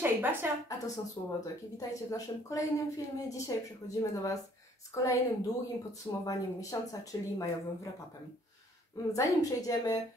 Zosia i Basia. A to są Słowotoki. Witajcie w naszym kolejnym filmie. Dzisiaj przechodzimy do Was z kolejnym długim podsumowaniem miesiąca, czyli majowym wrap-upem. Mm, Zanim przejdziemy,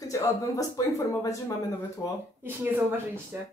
chciałabym Was poinformować, że mamy nowe tło. Jeśli nie zauważyliście.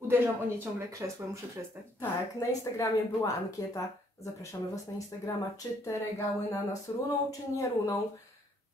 Uderzam o nie ciągle krzesłem, muszę przestać. Tak, na Instagramie była ankieta. Zapraszamy Was na Instagrama, czy te regały na nas runą, czy nie runą.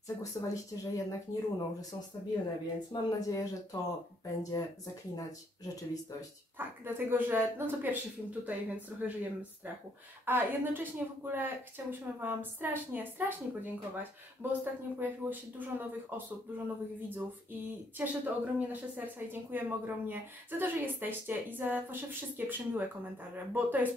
Zagłosowaliście, że jednak nie runą, że są stabilne, więc mam nadzieję, że to będzie zaklinać rzeczywistość. Tak, dlatego że no to pierwszy film tutaj, więc trochę żyjemy w strachu. A jednocześnie w ogóle chciałyśmy Wam strasznie, strasznie podziękować, bo ostatnio pojawiło się dużo nowych osób, dużo nowych widzów i cieszy to ogromnie nasze serca i dziękujemy ogromnie za to, że jesteście i za Wasze wszystkie przymiłe komentarze, bo to jest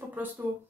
po prostu...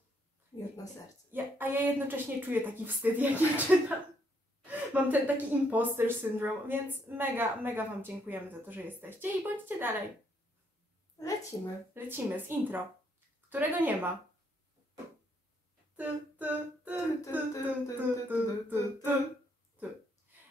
Na serce. Ja, a ja jednocześnie czuję taki wstyd, jak je czytam. Mam ten taki imposter syndrome, więc mega, mega Wam dziękujemy za to, że jesteście i bądźcie dalej. Lecimy. Lecimy z intro, którego nie ma.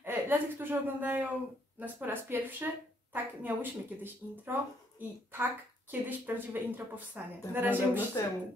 E, Dla tych, którzy oglądają nas po raz pierwszy, tak miałyśmy kiedyś intro i tak kiedyś prawdziwe intro powstanie. Dawno, dawno temu.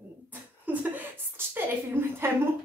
z cztery filmy temu.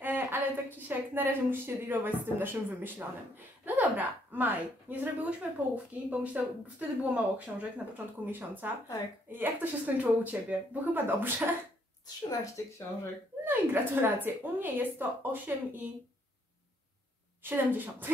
E, Ale tak czy siak, na razie musicie dealować z tym naszym wymyślonym. No dobra, maj. Nie zrobiłyśmy połówki, bo myślał, wtedy było mało książek na początku miesiąca. Tak, Jak to się skończyło u Ciebie? Bo chyba dobrze. 13 książek. No i gratulacje. U mnie jest to 8 i 70.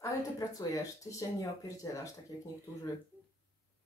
Ale Ty pracujesz, Ty się nie opierdzielasz, tak jak niektórzy.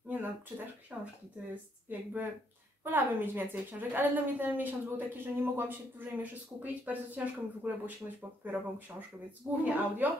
Nie no, czytasz książki, to jest jakby... Wolałabym mieć więcej książek, ale dla mnie ten miesiąc był taki, że nie mogłam się w dużej mierze skupić. Bardzo ciężko mi w ogóle było sięgnąć po papierową książkę, więc głównie Mhm. audio.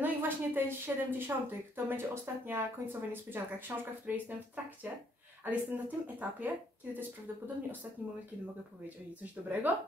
No i właśnie te 70. to będzie ostatnia końcowa niespodzianka. Książka, w której jestem w trakcie, ale jestem na tym etapie, kiedy to jest prawdopodobnie ostatni moment, kiedy mogę powiedzieć o niej coś dobrego,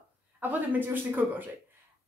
a potem będzie już tylko gorzej.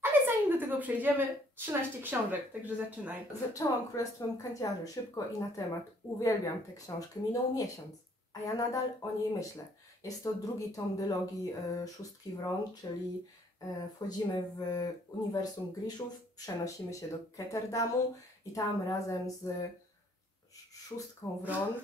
Ale zanim do tego przejdziemy, 13 książek, także zaczynaj. Zaczęłam Królestwem Kanciarzy, szybko i na temat. Uwielbiam tę książkę. Minął miesiąc, a ja nadal o niej myślę. Jest to drugi tom dylogii e, Szóstki Wron, czyli e, wchodzimy w uniwersum Griszów, przenosimy się do Ketterdamu i tam razem z sz- Szóstką Wron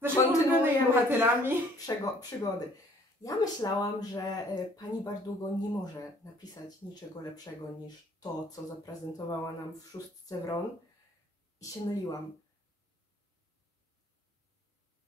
Naszymi Kontynuujemy bohaterami. przygody. Ja myślałam, że e, pani Bardugo nie może napisać niczego lepszego niż to, co zaprezentowała nam w Szóstce Wron i się myliłam.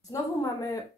Znowu mamy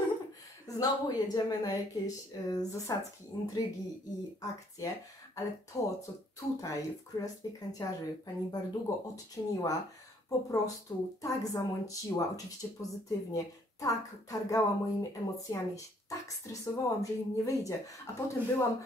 Znowu jedziemy na jakieś e, zasadzki, intrygi i akcje, ale to, co tutaj w Królestwie Kanciarzy pani Bardugo odczyniła, po prostu tak zamąciła, oczywiście pozytywnie, tak targała moimi emocjami, się tak stresowałam, że im nie wyjdzie, a potem byłam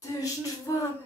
ty szczwan.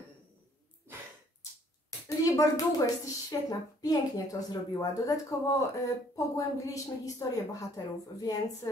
Li Bardugo, jesteś świetna, pięknie to zrobiła. Dodatkowo e, pogłębiliśmy historię bohaterów, więc e,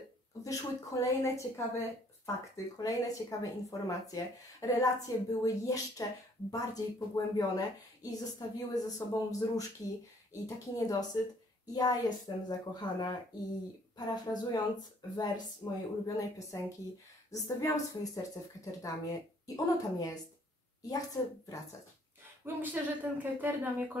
wyszły kolejne ciekawe fakty, kolejne ciekawe informacje. Relacje były jeszcze bardziej pogłębione i zostawiły ze sobą wzruszki i taki niedosyt. Ja jestem zakochana i parafrazując wers mojej ulubionej piosenki, zostawiłam swoje serce w Ketterdamie i ono tam jest. I ja chcę wracać. Bo myślę, że ten Ketterdam jako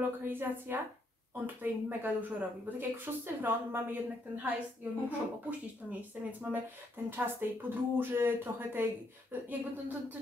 lokalizacja, on tutaj mega dużo robi. Bo tak jak w Szóstce Wron mamy jednak ten hajs i oni Mhm. muszą opuścić to miejsce, więc mamy ten czas tej podróży, trochę tej... Jakby to, to, to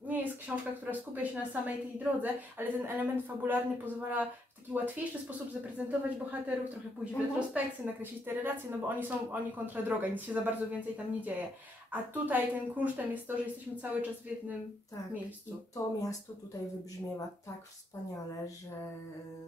nie jest książka, która skupia się na samej tej drodze, ale ten element fabularny pozwala w taki łatwiejszy sposób zaprezentować bohaterów, trochę pójść w Mhm. retrospekcję, nakreślić te relacje, no bo oni są, oni kontra droga, nic się za bardzo więcej tam nie dzieje. A tutaj ten kunsztem jest to, że jesteśmy cały czas w jednym Tak. miejscu. I to miasto tutaj wybrzmiewa tak wspaniale, że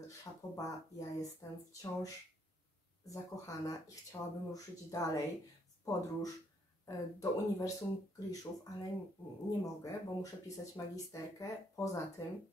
szapoba, ja jestem wciąż zakochana i chciałabym ruszyć dalej w podróż e, do Uniwersum Griszów, ale nie mogę, bo muszę pisać magisterkę. Poza tym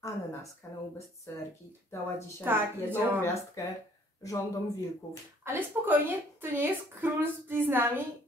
Anna z kanału Bestsellerki dała dzisiaj Tak, jedną gwiazdkę rządom wilków. Ale spokojnie, to nie jest król z bliznami.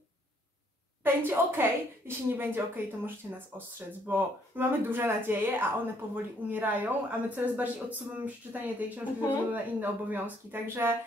Będzie ok. Jeśli nie będzie ok, to możecie nas ostrzec, bo mamy duże nadzieje, a one powoli umierają, a my coraz bardziej odsuwamy przeczytanie tej książki ze Mhm. względu na inne obowiązki. Także.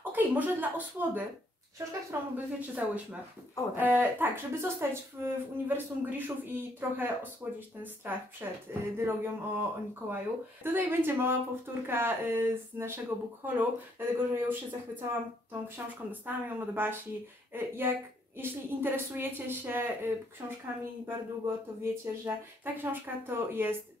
Okej, może dla osłody Książka, którą obydwie czytałyśmy. O, tak. E, tak, żeby zostać w, w uniwersum Griszów i trochę osłodzić ten strach przed y, dylogią o, o Mikołaju. Tutaj będzie mała powtórka y, z naszego book haulu, dlatego że ja już się zachwycałam tą książką, dostałam ją od Basi. Y, jak jeśli interesujecie się y, książkami Bardugo, to wiecie, że ta książka to jest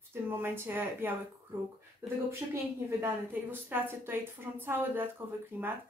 w tym momencie Biały Kruk. Do tego przepięknie wydany, te ilustracje tutaj tworzą cały dodatkowy klimat.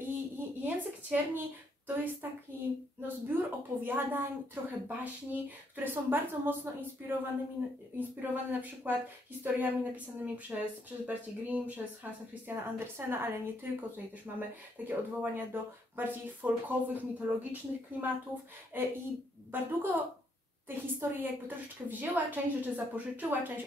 I, i, i język cierni to jest taki no, zbiór opowiadań, trochę baśni, które są bardzo mocno inspirowanymi, inspirowane na przykład historiami napisanymi przez, przez braci Grimm, przez Hansa Christiana Andersena, ale nie tylko. Tutaj też mamy takie odwołania do bardziej folkowych, mitologicznych klimatów E, i Bardugo te historie jakby troszeczkę wzięła, część rzeczy zapożyczyła, część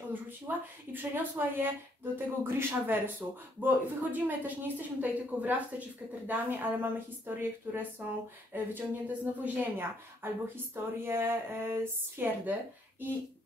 odrzuciła i przeniosła je do tego Grishaversu, bo wychodzimy też, nie jesteśmy tutaj tylko w Rawce czy w Ketterdamie, ale mamy historie, które są e, wyciągnięte z Nowoziemia, albo historie e, z Fierdy i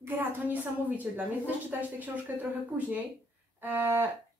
gra to niesamowicie dla mnie. Ty Mhm. też czytałaś tę książkę trochę później, e,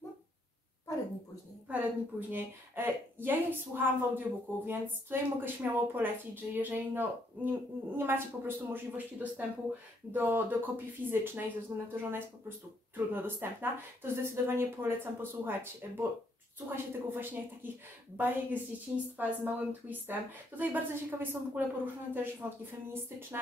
Parę dni później. parę dni później. E, Ja jej słuchałam w audiobooku, więc tutaj mogę śmiało polecić, że jeżeli no, nie, nie macie po prostu możliwości dostępu do, do kopii fizycznej, ze względu na to, że ona jest po prostu trudno dostępna, to zdecydowanie polecam posłuchać, e, bo słucha się tego właśnie takich bajek z dzieciństwa z małym twistem. Tutaj bardzo ciekawie są w ogóle poruszone też wątki feministyczne,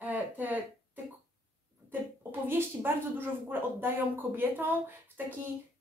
e, te, te, te opowieści bardzo dużo w ogóle oddają kobietom w taki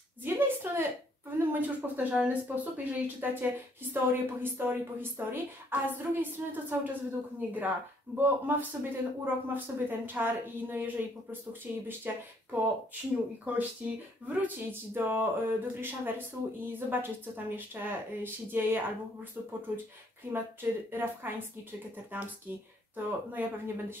z jednej strony w pewnym momencie już powtarzalny sposób, jeżeli czytacie historię po historii po historii, a z drugiej strony to cały czas według mnie gra, bo ma w sobie ten urok, ma w sobie ten czar i no jeżeli po prostu chcielibyście po śniu i kości wrócić do, y, do Grishaversu i zobaczyć, co tam jeszcze y, się dzieje, albo po prostu poczuć klimat czy rawkański, czy ketterdamski, to no ja pewnie będę się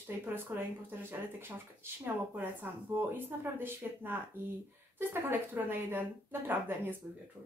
tutaj po raz kolejny powtarzać, ale tę książkę śmiało polecam, bo jest naprawdę świetna i to jest taka lektura na jeden naprawdę niezły wieczór.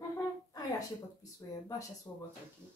A ja się podpisuję. Basia Słowotoki.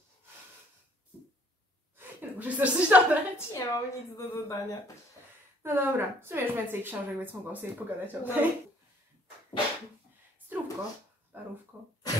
Nie wiem, może chcesz coś dodać? Nie mam nic do dodania. No dobra, w sumie już więcej książek, więc mogłam sobie pogadać o No. tej. Zdrówko, parówko.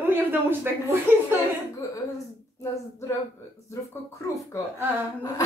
U mnie w domu się tak mówi. To jest na zdrow, zdrówko krówko. A, no.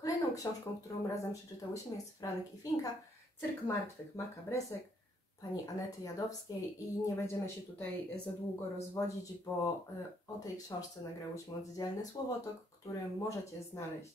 Kolejną książką, którą razem przeczytałyśmy jest Franek i Finka, Cyrk Martwych Makabresek, pani Anety Jadowskiej i nie będziemy się tutaj za długo rozwodzić, bo e, o tej książce nagrałyśmy oddzielny słowotok, który możecie znaleźć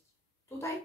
tutaj.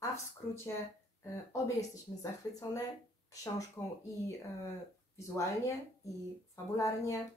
A w skrócie e, obie jesteśmy zachwycone książką i e, wizualnie, i fabularnie,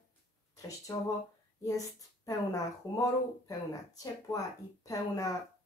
treściowo. Jest pełna humoru, pełna ciepła i pełna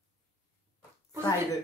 frajdy.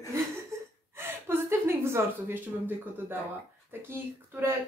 Pozytywnych wzorców jeszcze bym tylko dodała. Takich, które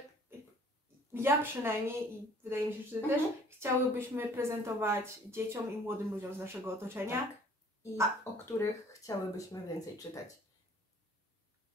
ja przynajmniej i wydaje mi się, że ty też Mhm. chciałybyśmy prezentować dzieciom i młodym ludziom z naszego otoczenia. I A- o których chciałybyśmy więcej czytać.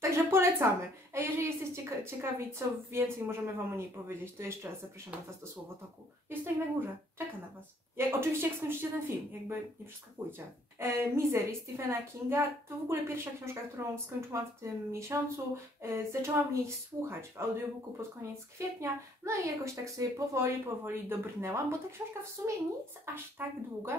Także polecamy. A jeżeli jesteście cieka- ciekawi, co więcej możemy Wam o niej powiedzieć, to jeszcze raz zapraszamy Was do Słowotoku. Jest tutaj na górze. Czeka na Was. Jak, oczywiście jak skończycie ten film, jakby nie przeskakujcie. E, Misery Stephena Kinga to w ogóle pierwsza książka, którą skończyłam w tym miesiącu. E, zaczęłam jej słuchać w audiobooku pod koniec kwietnia, no i jakoś tak sobie powoli, powoli dobrnęłam, bo ta książka w sumie jest aż tak długa,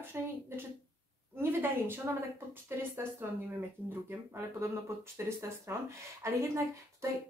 przynajmniej, znaczy nie wydaje mi się, ona ma tak pod 400 stron, nie wiem jakim drukiem, ale podobno pod 400 stron, ale jednak tutaj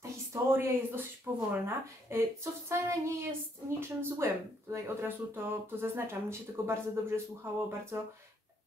ta historia jest dosyć powolna, y, co wcale nie jest niczym złym. Tutaj od razu to, to zaznaczam, mi się tego bardzo dobrze słuchało, bardzo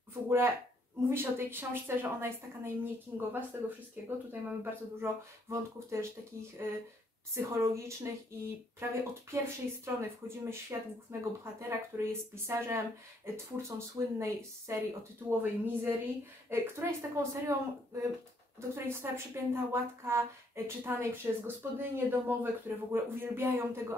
w ogóle mówi się o tej książce, że ona jest taka najmniej kingowa z tego wszystkiego. Tutaj mamy bardzo dużo wątków też takich y, psychologicznych i prawie od pierwszej strony wchodzimy w świat głównego bohatera, który jest pisarzem, y, twórcą słynnej serii o tytułowej Misery, y, która jest taką serią, y, do której została przypięta łatka czytanej przez gospodynie domowe, które w ogóle uwielbiają tego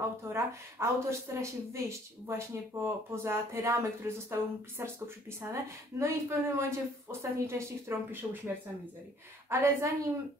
autora, a autor stara się wyjść właśnie po, poza te ramy, które zostały mu pisarsko przypisane, no i w pewnym momencie w ostatniej części, którą pisze uśmierca Misery. Ale zanim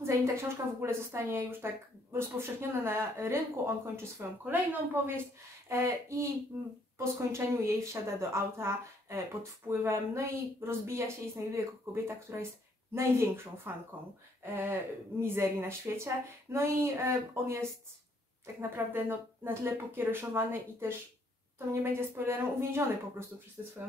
zanim ta książka w ogóle zostanie już tak rozpowszechniona na rynku, on kończy swoją kolejną powieść e, i po skończeniu jej wsiada do auta e, pod wpływem, no i rozbija się i znajduje jako kobieta, która jest największą fanką e, mizerii na świecie. No i on jest tak naprawdę no, na tle pokiereszowany i też to nie będzie spoilerem, uwięziony po prostu przez tę swoją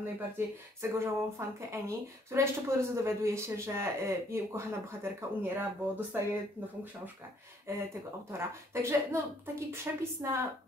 najbardziej zagorzałą fankę Eni, która jeszcze po drodze dowiaduje się, że e, jej ukochana bohaterka umiera, bo dostaje nową książkę e, tego autora. Także no, taki przepis na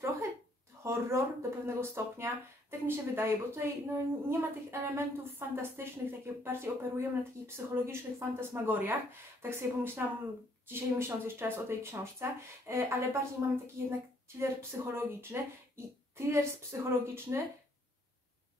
trochę horror do pewnego stopnia, tak mi się wydaje, bo tutaj no, nie ma tych elementów fantastycznych, takie bardziej operujemy na takich psychologicznych fantasmagoriach. Tak sobie pomyślałam dzisiaj myśląc jeszcze raz o tej książce, e, ale bardziej mamy taki jednak thriller psychologiczny i thriller psychologiczny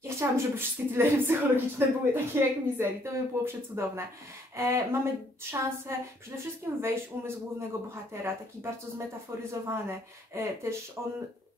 ja chciałam, żeby wszystkie thrillery psychologiczne były takie jak Misery. To by było przecudowne. E, mamy szansę przede wszystkim wejść w umysł głównego bohatera, taki bardzo zmetaforyzowany. E, też on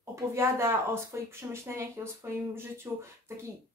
opowiada o swoich przemyśleniach i o swoim życiu w taki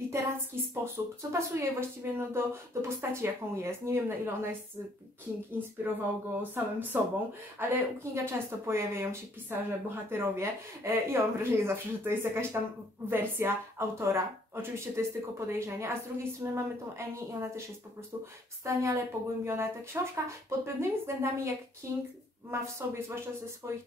literacki sposób, co pasuje właściwie no, do, do postaci, jaką jest. Nie wiem, na ile ona jest, King inspirował go samym sobą, ale u Kinga często pojawiają się pisarze, bohaterowie e, i mam wrażenie zawsze, że to jest jakaś tam wersja autora. Oczywiście to jest tylko podejrzenie, a z drugiej strony mamy tą Eni i ona też jest po prostu wspaniale pogłębiona. Ta książka pod pewnymi względami, jak King ma w sobie, zwłaszcza ze swoich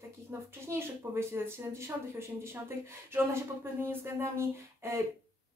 takich no, wcześniejszych powieści, lat 70., 80., że ona się pod pewnymi względami e,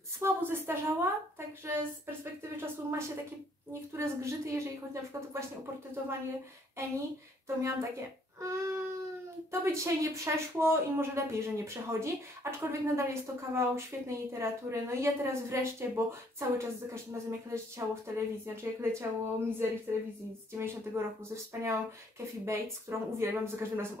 słabo zestarzała, także z perspektywy czasu ma się takie niektóre zgrzyty, jeżeli chodzi na przykład właśnie o portretowanie Eni, to miałam takie mm, to by dzisiaj nie przeszło i może lepiej, że nie przechodzi, aczkolwiek nadal jest to kawał świetnej literatury. No i ja teraz wreszcie, bo cały czas za każdym razem jak leciało w telewizji, znaczy jak leciało Misery w telewizji z 90 roku ze wspaniałą Kathy Bates, którą uwielbiam, za każdym razem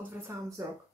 odwracałam wzrok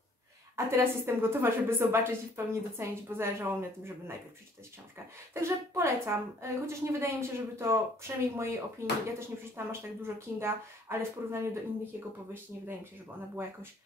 a teraz jestem gotowa, żeby zobaczyć i w pełni docenić, bo zależało mi na tym, żeby najpierw przeczytać książkę. Także polecam, e, chociaż nie wydaje mi się, żeby to, przynajmniej w mojej opinii, ja też nie przeczytałam aż tak dużo Kinga, ale w porównaniu do innych jego powieści nie wydaje mi się, żeby ona była jakoś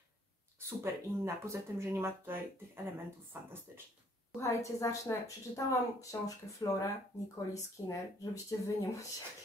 super inna, poza tym, że nie ma tutaj tych elementów fantastycznych. Słuchajcie, zacznę. Przeczytałam książkę Flora Nicoli Skinner, żebyście wy nie musieli.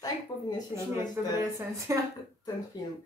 Tak powinien się nazywać ten, ten film.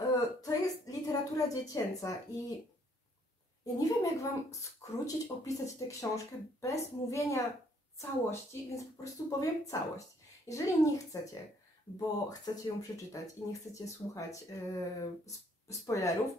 E, To jest literatura dziecięca i ja nie wiem, jak Wam skrócić, opisać tę książkę bez mówienia całości, więc po prostu powiem całość. Jeżeli nie chcecie, bo chcecie ją przeczytać i nie chcecie słuchać sp- spoilerów,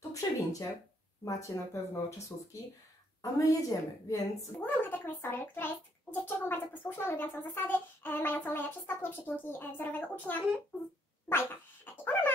to przewincie. Macie na pewno czasówki, a my jedziemy, więc Główną bohaterką jest Sorel, która jest dziewczynką bardzo posłuszną, lubiącą zasady, e, mającą najlepsze stopnie, przypinki e, wzorowego ucznia. Mm, Bajka. I ona ma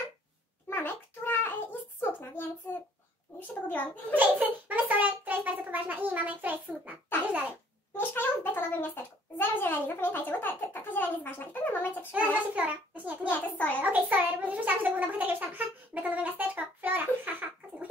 mamę, która e, jest smutna, więc... e, Już się pogubiłam. Więc mamy Sorel, która jest bardzo poważna i mamę, która jest smutna. Tak, już dalej. Mieszkają w betonowym miasteczku. Zero zieleni, zapamiętajcie, bo ta, ta, ta, zieleń jest ważna. I w pewnym momencie przychodzi... Nazywa się Flora. Znaczy nie, to nie, to jest Sorel. Okej, Sorel, bo już myślałam, że to główna bohaterka, już tam, ha, betonowe miasteczko, Flora, ha, ha, kontynuuj.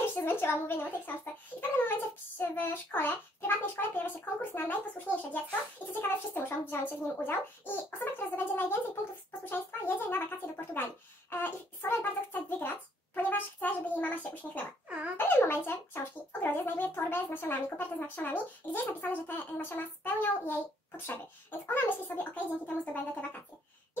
Się zmęczyłam mówieniem o tej książce. I w pewnym momencie w, w szkole, w prywatnej szkole pojawia się konkurs na najposłuszniejsze dziecko i co ciekawe wszyscy muszą wziąć w nim udział i osoba, która zdobędzie najwięcej punktów posłuszeństwa jedzie na wakacje do Portugalii. E, I Sorel bardzo chce wygrać, ponieważ chce, żeby jej mama się uśmiechnęła. W pewnym momencie książki w ogrodzie znajduje torbę z nasionami, kopertę z nasionami, gdzie jest napisane, że te nasiona spełnią jej potrzeby. Więc ona myśli sobie, okej, dzięki temu zdobędę te wakacje. I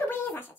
próbuje je zasiać.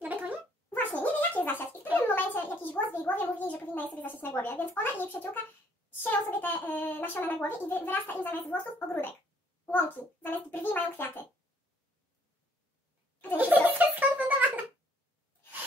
Na betonie? Właśnie, nie wie jak je zasiać. I w pewnym momencie jakiś głos w jej głowie mówi jej, że powinna je sobie zasiać na głowie. Więc ona i jej przyjaciółka sieją sobie te e, nasiona na głowie i wy, wyrasta im zamiast włosów ogródek. Łąki. Zamiast brwi mają kwiaty. To nie jest skonfundowane.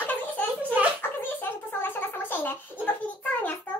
Okazuje się, że, okazuje się, że to są nasiona samosiejne. I po chwili całe miasto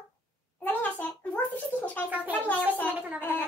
zamienia się, włosy wszystkich mieszkańców zamieniają się,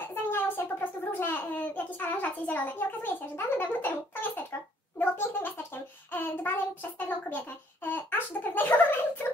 e, zamieniają się po prostu w różne e, jakieś aranżacje zielone. I okazuje się, że dawno, dawno temu to miasteczko było pięknym miasteczkiem, e, dbanym przez pewną kobietę, e, aż do pewnego momentu,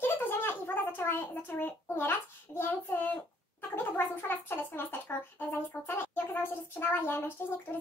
kiedy to ziemia i woda zaczęła, zaczęły umierać, więc e, ta kobieta była zmuszona sprzedać to miasteczko e, za niską cenę i okazało się, że sprzedała je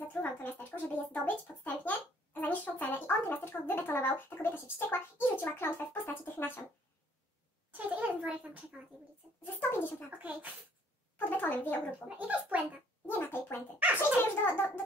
zatruwał to miasteczko, żeby je zdobyć podstępnie za niższą cenę i on to miasteczko wybetonował, ta kobieta się wściekła i rzuciła klątwę w postaci tych nasion. Czyli to ile worek tam czekał na tej ulicy? Ze 150 lat, okej. Pod betonem w jej ogródku. Jaka jest puenta? Nie ma tej puenty. A, przejdźmy już do, do, do...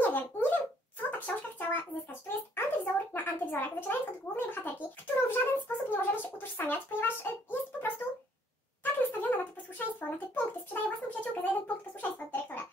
Nie wiem, nie wiem, co ta książka chciała zyskać. Tu jest antywzór na antywzorach, zaczynając od głównej bohaterki, którą w żaden sposób nie możemy się utożsamiać, ponieważ e, jest po prostu tak nastawiona na to posłuszeństwo, na te punkty, sprzedaje własną przyjaciółkę za jeden punkt posłuszeństwa od dyrektora.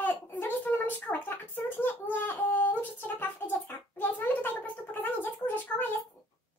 E, z drugiej strony mamy szkołę, która absolutnie nie, e, nie przestrzega praw dziecka, więc mamy tutaj po prostu pokazanie dziecku, że szkoła jest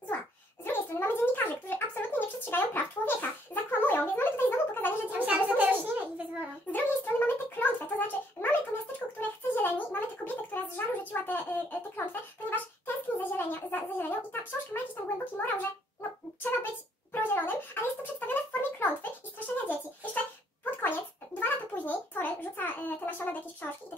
zła. Z drugiej strony mamy dziennikarzy, którzy absolutnie nie przestrzegają praw człowieka, zakłamują, więc mamy tutaj znowu pokazanie, że dziennikarze są rośliny i wyzwolą. Z drugiej strony mamy tę klątwę, to znaczy mamy to miasteczko, które chce zieleni, mamy tę kobietę, która z żalu rzuciła tę e, tę klątwę, ponieważ ten wszystkim zazielenia, za, zazielenią i ta książka ma jakiś tam głęboki morał, że no, trzeba być prozielonym, ale jest to przedstawione w formie klątwy i straszenia dzieci. Jeszcze pod koniec, dwa lata później, Torel rzuca e, te nasiona do jakiejś książki i tę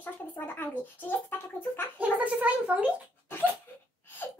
książkę wysyła do Anglii. Czyli jest taka końcówka, jak można przysłać im fonglik?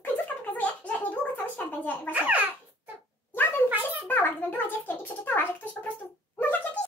końcówka pokazuje, że niedługo cały świat będzie właśnie... A, to ja bym się bała, gdybym była dzieckiem i przeczytała, że ktoś po prostu, no jak jakiś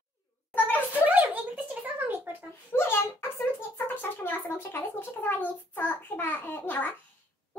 po prostu, no jakby ktoś ci wysłał fonglik pocztą. Nie wiem absolutnie, co ta książka miała sobą przekazać, nie przekazała nic, co chyba e, miała.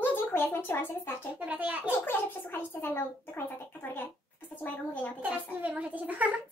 Nie, dziękuję, zmęczyłam się, wystarczy. Dobra, to ja dziękuję, że przesłuchaliście ze mną do końca tę katorgę w postaci mojego mówienia o tej Teraz i wy możecie się załamać.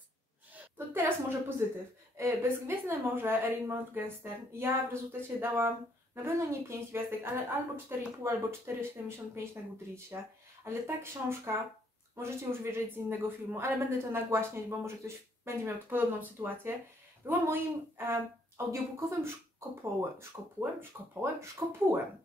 To teraz może pozytyw. E, Bezgwiezdne Morze Erin Morgenstern. Ja w rezultacie dałam na pewno nie 5 gwiazdek, ale albo 4,5, albo 4,75 na Goodreadsie. Ale ta książka, możecie już wiedzieć z innego filmu, ale będę to nagłaśniać, bo może ktoś będzie miał podobną sytuację. Była moim e, audiobookowym szkopołem, szkopułem, szkopołem, szkopułem.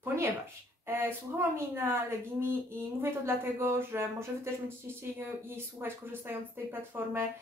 Ponieważ e, słuchałam jej na Legimi i mówię to dlatego, że może Wy też będziecie jej słuchać, korzystając z tej platformy.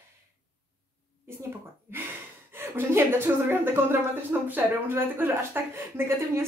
Jest niepokojnie. może nie wiem, dlaczego zrobiłam taką dramatyczną przerwę, może dlatego, że aż tak negatywnie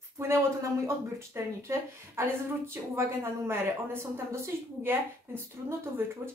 wpłynęło to na mój odbiór czytelniczy, ale zwróćcie uwagę na numery. One są tam dosyć długie, więc trudno to wyczuć.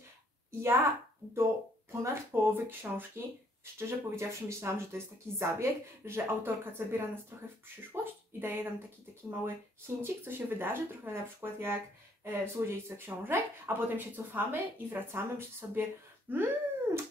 Ja do ponad połowy książki, szczerze powiedziawszy, myślałam, że to jest taki zabieg, że autorka zabiera nas trochę w przyszłość i daje nam taki, taki mały hincik, co się wydarzy, trochę na przykład jak e, w Złodziejce Książek, a potem się cofamy i wracamy, myślę sobie, mmm,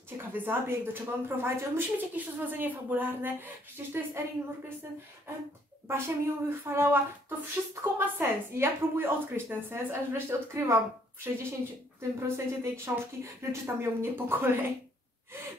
ciekawy zabieg, do czego on prowadzi, on musi mieć jakieś rozwiązanie fabularne, przecież to jest Erin Morgenstern, em, Basia mi ją wychwalała, to wszystko ma sens. I ja próbuję odkryć ten sens, aż wreszcie odkrywam w 60% tej książki, że czytam ją nie po kolei.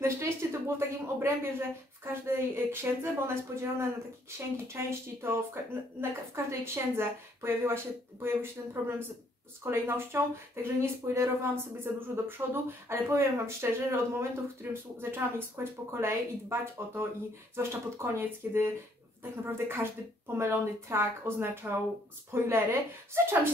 Na szczęście to było w takim obrębie, że w każdej e, księdze, bo ona jest podzielona na takie księgi, części, to w, ka- na, w każdej księdze pojawiła się, pojawił się ten problem z, z kolejnością, także nie spoilerowałam sobie za dużo do przodu, ale powiem Wam szczerze, że od momentu, w którym zaczęłam jej słuchać po kolei i dbać o to i zwłaszcza pod koniec, kiedy tak naprawdę każdy pomylony track oznaczał spoilery, zaczęłam się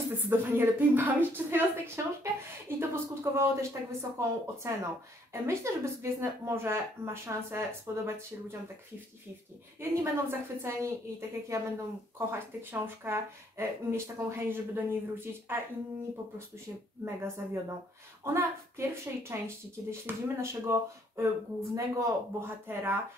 zdecydowanie lepiej bawić czytając tę książkę i to poskutkowało też tak wysoką oceną. E, Myślę, że Bezgwiezdne Morze ma szansę spodobać się ludziom tak 50-50. Jedni będą zachwyceni i tak jak ja będą kochać tę książkę e, mieć taką chęć, żeby do niej wrócić, a inni po prostu się mega zawiodą. Ona w pierwszej części, kiedy śledzimy naszego e, głównego bohatera,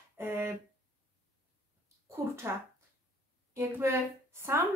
kurczę, jakby sam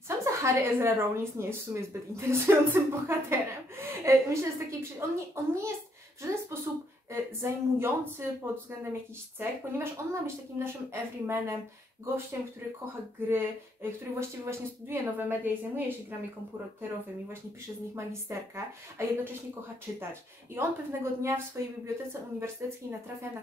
sam Zachary Ezra Rollins nie jest w sumie zbyt interesującym bohaterem. E, Myślę, że z takiej, on nie, on nie jest w żaden sposób e, zajmujący pod względem jakichś cech, ponieważ on ma być takim naszym everymanem, gościem, który kocha gry, e, który właściwie właśnie studiuje nowe media i zajmuje się grami komputerowymi, właśnie pisze z nich magisterkę, a jednocześnie kocha czytać. I on pewnego dnia w swojej bibliotece uniwersyteckiej natrafia na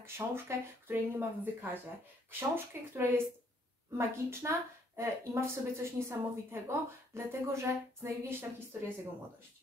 książkę, której nie ma w wykazie. Książkę, która jest magiczna e, i ma w sobie coś niesamowitego, dlatego że znajduje się tam historia z jego młodości.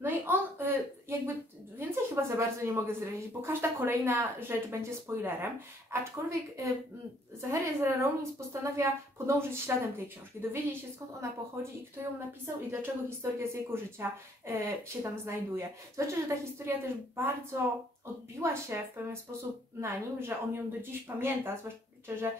No i on, e, jakby więcej chyba za bardzo nie mogę zdradzić, bo każda kolejna rzecz będzie spoilerem, aczkolwiek e, m, Zachary Ezra Rollins postanawia podążyć śladem tej książki, dowiedzieć się skąd ona pochodzi i kto ją napisał i dlaczego historia z jego życia e, się tam znajduje. Zwłaszcza, że ta historia też bardzo odbiła się w pewien sposób na nim, że on ją do dziś pamięta, zwłaszcza, że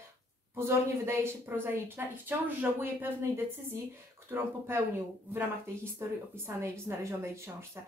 pozornie wydaje się prozaiczna i wciąż żałuje pewnej decyzji, którą popełnił w ramach tej historii opisanej w znalezionej książce.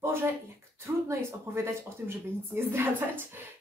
Boże, jak trudno jest opowiadać o tym, żeby nic nie zdradzać.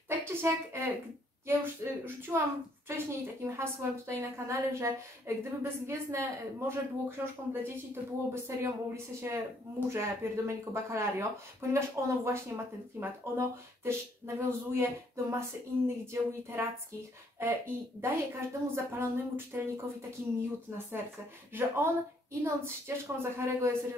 Tak czy siak, e, ja już e, rzuciłam wcześniej takim hasłem tutaj na kanale, że e, gdyby Bezgwiezdne e, Morze było książką dla dzieci, to byłoby serią o Ulisesie Murze Pier Domenico Bacalario, ponieważ ono właśnie ma ten klimat. Ono też nawiązuje do masy innych dzieł literackich e, i daje każdemu zapalonemu czytelnikowi taki miód na serce, że on idąc ścieżką Zacharego Ezra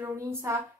Rollinsa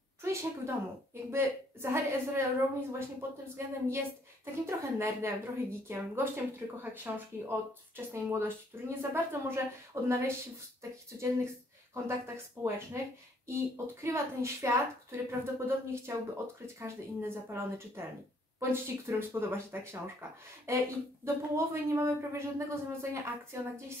czuje się jak w domu. Jakby Zachary Ezra Rollins właśnie pod tym względem jest takim trochę nerdem, trochę geekiem, gościem, który kocha książki od wczesnej młodości, który nie za bardzo może odnaleźć się w takich codziennych kontaktach społecznych i odkrywa ten świat, który prawdopodobnie chciałby odkryć każdy inny zapalony czytelnik. Bądź ci, którym spodoba się ta książka. E, I do połowy nie mamy prawie żadnego zawiązania akcji, ona gdzieś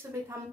sobie tam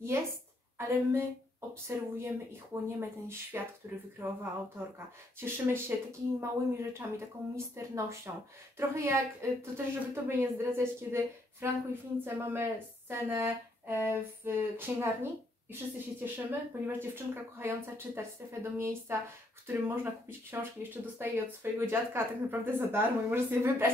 jest, ale my obserwujemy i chłoniemy ten świat, który wykreowała autorka. Cieszymy się takimi małymi rzeczami, taką misternością. Trochę jak, y, to też żeby Tobie nie zdradzać, kiedy Franku i Fince mamy scenę e, w księgarni i wszyscy się cieszymy, ponieważ dziewczynka kochająca czytać trafia do miejsca, w którym można kupić książki, jeszcze dostaje je od swojego dziadka, a tak naprawdę za darmo i może sobie wybrać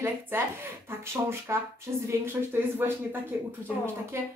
ile chce. Ta książka przez większość to jest właśnie takie uczucie, masz takie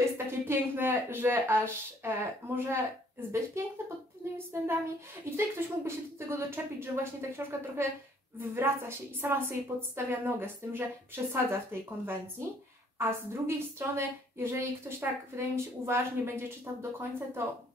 jest takie piękne, że aż e, może zbyt piękne pod pewnymi względami. I tutaj ktoś mógłby się do tego doczepić, że właśnie ta książka trochę wywraca się i sama sobie podstawia nogę z tym, że przesadza w tej konwencji. A z drugiej strony, jeżeli ktoś tak, wydaje mi się, uważnie będzie czytał do końca, to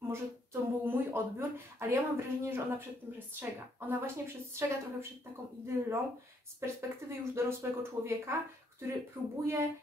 może to był mój odbiór, ale ja mam wrażenie, że ona przed tym przestrzega. Ona właśnie przestrzega trochę przed taką idyllą z perspektywy już dorosłego człowieka, który próbuje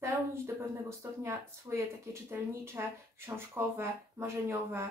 spełnić do pewnego stopnia swoje takie czytelnicze, książkowe, marzeniowe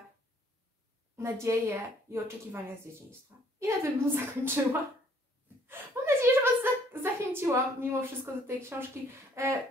nadzieje i oczekiwania z dzieciństwa. I na tym bym zakończyła. Mam nadzieję, że Was za- zachęciłam mimo wszystko do tej książki. E,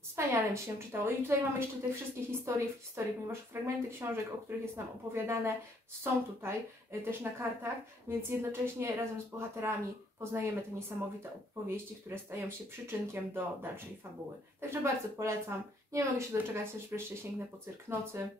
wspaniale mi się czytało. I tutaj mamy jeszcze te wszystkie historie w historii, ponieważ fragmenty książek, o których jest nam opowiadane, są tutaj e, też na kartach, więc jednocześnie razem z bohaterami poznajemy te niesamowite opowieści, które stają się przyczynkiem do dalszej fabuły. Także bardzo polecam. Nie mogę się doczekać, aż wreszcie sięgnę po cyrk nocy,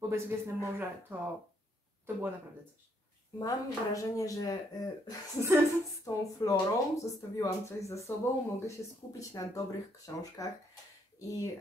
bo Bezgwiezdne Morze to, to było naprawdę coś. Mam wrażenie, że z, z tą florą zostawiłam coś za sobą. Mogę się skupić na dobrych książkach. I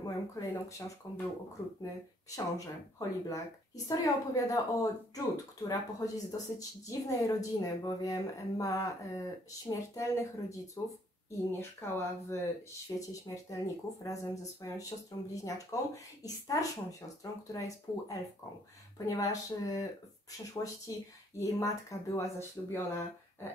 y, moją kolejną książką był okrutny książę Holly Black. Historia opowiada o Jude, która pochodzi z dosyć dziwnej rodziny, bowiem ma y, śmiertelnych rodziców i mieszkała w świecie śmiertelników razem ze swoją siostrą bliźniaczką i starszą siostrą, która jest półelfką ponieważ y, w przeszłości jej matka była zaślubiona e,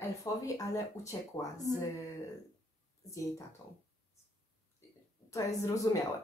elfowi, ale uciekła z, z jej tatą. To jest zrozumiałe.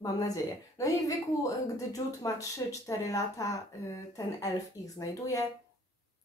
Mam nadzieję. No i w wieku, y, gdy Jude ma 3-4 lata, y, ten elf ich znajduje,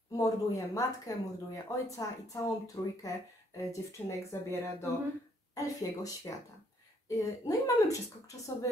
morduje matkę, morduje ojca i całą trójkę y, dziewczynek zabiera do Mhm. elfiego świata. No i mamy przeskok czasowy.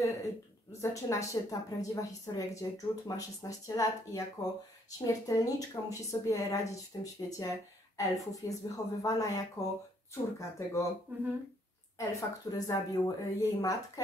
Zaczyna się ta prawdziwa historia, gdzie Jude ma 16 lat i jako śmiertelniczka musi sobie radzić w tym świecie elfów. Jest wychowywana jako córka tego Mhm. Elfa, który zabił y, jej matkę.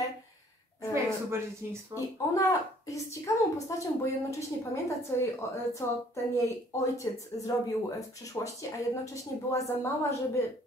Brzmi jak E, super dzieciństwo. I ona jest ciekawą postacią, bo jednocześnie pamięta, co, jej, o- co ten jej ojciec zrobił e, w przeszłości, a jednocześnie była za mała, żeby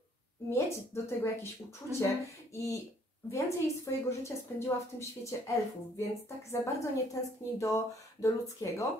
mieć do tego jakieś uczucie Mhm. i więcej swojego życia spędziła w tym świecie elfów, więc tak za bardzo nie tęskni do, do ludzkiego.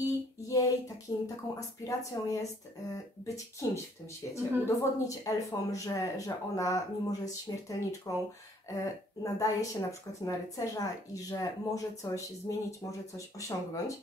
I jej takim, taką aspiracją jest e, być kimś w tym świecie. Mhm. Udowodnić elfom, że, że ona, mimo że jest śmiertelniczką, e, nadaje się na przykład na rycerza i że może coś zmienić, może coś osiągnąć.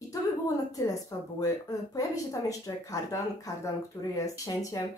I to by było na tyle z fabuły. E, Pojawia się tam jeszcze Kardan, Kardan, który jest księciem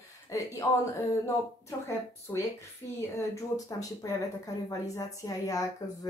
i on no, trochę psuje krwi Jude. Tam się pojawia taka rywalizacja jak w,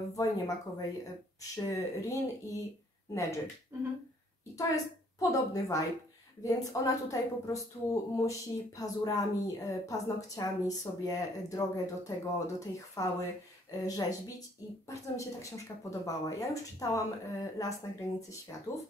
w Wojnie Makowej e, przy Rin i Nedży. Mhm. I to jest podobny vibe, więc ona tutaj po prostu musi pazurami, e, paznokciami sobie drogę do, tego, do tej chwały e, rzeźbić i bardzo mi się ta książka podobała. Ja już czytałam Las na granicy światów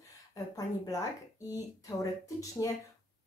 pani Black i teoretycznie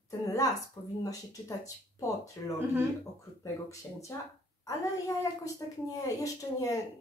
ten las powinno się czytać po trylogii Mhm. Okrutnego Księcia, ale ja jakoś tak nie, jeszcze nie,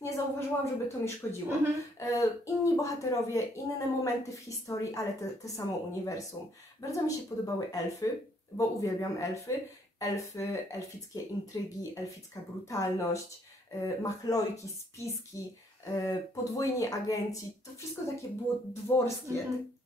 nie zauważyłam, żeby to mi szkodziło. Mhm. E, inni bohaterowie, inne momenty w historii, ale te, te samo uniwersum. Bardzo mi się podobały elfy, bo uwielbiam elfy. Elfy, elfickie intrygi, elficka brutalność, e, machlojki, spiski, e, podwójni agenci. To wszystko takie było dworskie. Mhm.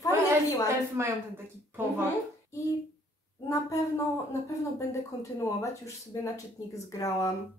Fajny Elf- klimat. Elfy mają ten taki powag. Mhm. I na pewno, na pewno będę kontynuować. Już sobie na czytnik zgrałam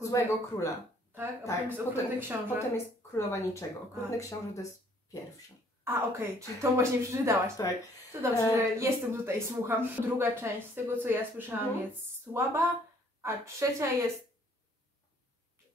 Złego Króla. Tak? A Tak, potem książę. Potem jest Królowa Niczego. Okrutny Książę to jest pierwsza. A, okej, czyli to właśnie przeczytałaś. Tak. To dobrze, E, że jestem tutaj, słucham. Druga część, z tego co ja słyszałam, Mhm. jest słaba, a trzecia jest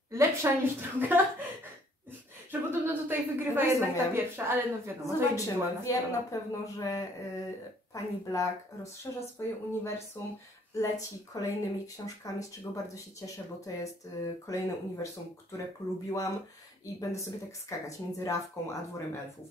lepsza niż druga. że podobno tutaj wygrywa jednak ta pierwsza, ale no wiadomo, Zobaczymy. Wiem na pewno, że y, pani Black rozszerza swoje uniwersum, leci kolejnymi książkami, z czego bardzo się cieszę, bo to jest y, kolejne uniwersum, które polubiłam i będę sobie tak skakać między Rawką a Dworem Elfów.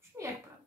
Brzmi jak plan.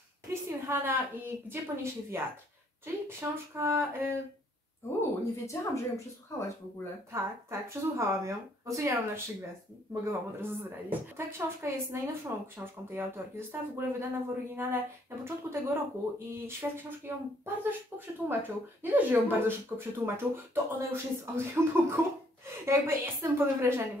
Christine Hanna i Gdzie poniesie wiatr, czyli książka... Y, Uuu, nie wiedziałam, że ją przesłuchałaś w ogóle. tak, tak, przesłuchałam ją. Oceniałam na trzy gwiazdki. Mogę Wam od razu zdradzić. Ta książka jest najnowszą książką tej autorki. Została w ogóle wydana w oryginale na początku tego roku i świat książki ją bardzo szybko przetłumaczył. Nie dość, że ją bardzo szybko przetłumaczył, to ona już jest w audiobooku. Jakby jestem pod wrażeniem.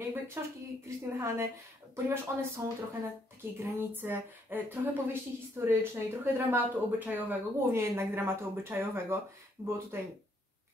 Jakby książki Christine Hanny, ponieważ one są trochę na takiej granicy, e, trochę powieści historycznej, trochę dramatu obyczajowego, głównie jednak dramatu obyczajowego, bo tutaj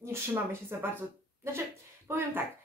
nie trzymamy się za bardzo. Znaczy, powiem tak,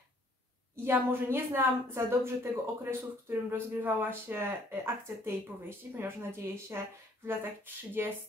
ja może nie znam za dobrze tego okresu, w którym rozgrywała się e, akcja tej powieści, ponieważ ona dzieje się w latach 30.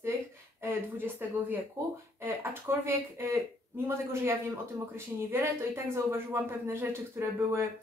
XX wieku, e, aczkolwiek e, mimo tego, że ja wiem o tym okresie niewiele, to i tak zauważyłam pewne rzeczy, które były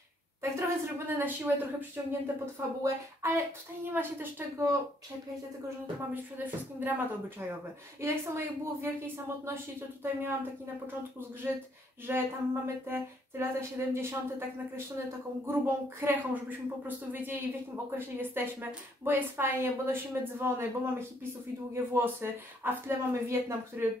tak trochę zrobione na siłę, trochę przyciągnięte pod fabułę, ale tutaj nie ma się też czego czepiać, dlatego że no to ma być przede wszystkim dramat obyczajowy. I tak samo jak było w Wielkiej Samotności, to tutaj miałam taki na początku zgrzyt, że tam mamy te, te lata 70. tak nakreślone taką grubą krechą, żebyśmy po prostu wiedzieli w jakim okresie jesteśmy, bo jest fajnie, bo nosimy dzwony, bo mamy hipisów i długie włosy, a w tle mamy Wietnam, który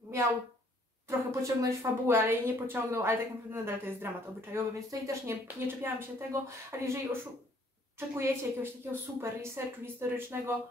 miał trochę pociągnąć fabułę, ale jej nie pociągnął, ale tak naprawdę nadal to jest dramat obyczajowy, więc tutaj też nie, nie czepiałam się tego, ale jeżeli oczekujecie jakiegoś takiego super researchu historycznego,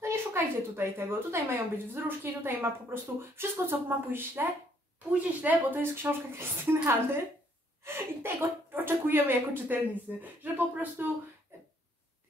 to nie szukajcie tutaj tego. Tutaj mają być wzruszki, tutaj ma po prostu wszystko, co ma pójść źle, pójdzie źle, bo to jest książka Krystyny Hany. I tego oczekujemy jako czytelnicy, że po prostu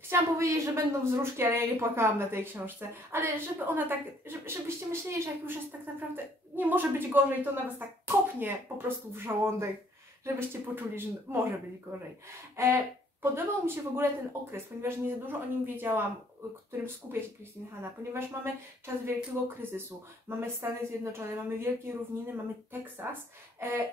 Chciałam powiedzieć, że będą wzruszki, ale ja nie płakałam na tej książce. Ale żeby ona tak, żeby, żebyście myśleli, że jak już jest tak naprawdę, nie może być gorzej, to na was tak kopnie po prostu w żołądek, żebyście poczuli, że może być gorzej. E, podobał mi się w ogóle ten okres, ponieważ nie za dużo o nim wiedziałam, którym skupia się Christine Hanna, ponieważ mamy czas wielkiego kryzysu, mamy Stany Zjednoczone, mamy wielkie równiny, mamy Teksas e,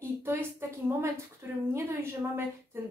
i to jest taki moment, w którym nie dość, że mamy ten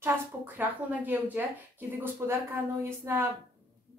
czas po krachu na giełdzie, kiedy gospodarka no, jest na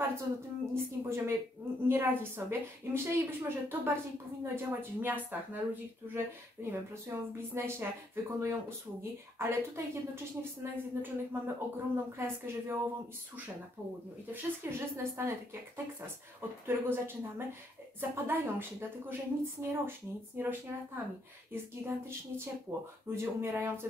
bardzo na tym niskim poziomie, nie radzi sobie. I myślelibyśmy, że to bardziej powinno działać w miastach, na ludzi, którzy, nie wiem, pracują w biznesie, wykonują usługi, ale tutaj jednocześnie w Stanach Zjednoczonych mamy ogromną klęskę żywiołową i suszę na południu. I te wszystkie żyzne stany, takie jak Teksas, od którego zaczynamy, zapadają się, dlatego że nic nie rośnie, nic nie rośnie latami. Jest gigantycznie ciepło. Ludzie umierają ze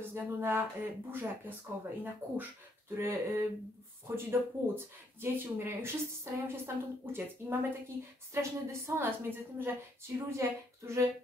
względu na y, burze piaskowe i na kurz, który y, wchodzi do płuc. Dzieci umierają i wszyscy starają się stamtąd uciec. I mamy taki straszny dysonans między tym, że ci ludzie, którzy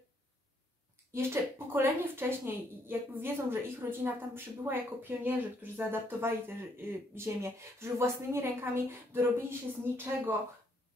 jeszcze pokolenie wcześniej jakby wiedzą, że ich rodzina tam przybyła jako pionierzy, którzy zaadaptowali tę y, ziemię, którzy własnymi rękami dorobili się z niczego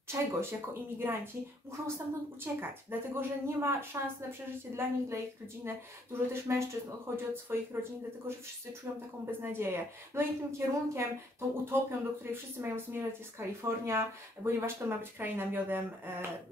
czegoś jako imigranci, muszą stamtąd uciekać, dlatego że nie ma szans na przeżycie dla nich, dla ich rodziny. Dużo też mężczyzn odchodzi od swoich rodzin, dlatego że wszyscy czują taką beznadzieję. No i tym kierunkiem, tą utopią, do której wszyscy mają zmierzać jest Kalifornia, ponieważ to ma być kraina miodem e,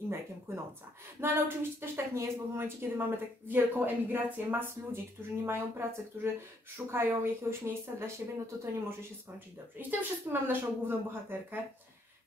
i mlekiem płynąca. No ale oczywiście też tak nie jest, bo w momencie, kiedy mamy tak wielką emigrację mas ludzi, którzy nie mają pracy, którzy szukają jakiegoś miejsca dla siebie, no to to nie może się skończyć dobrze. I w tym wszystkim mam naszą główną bohaterkę,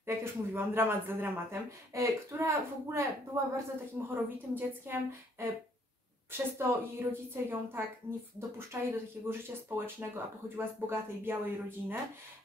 jak już mówiłam, dramat za dramatem, e, która w ogóle była bardzo takim chorowitym dzieckiem. E, przez to jej rodzice ją tak nie dopuszczali do takiego życia społecznego, a pochodziła z bogatej, białej rodziny.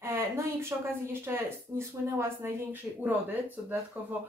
E, no i przy okazji jeszcze nie słynęła z największej urody, co dodatkowo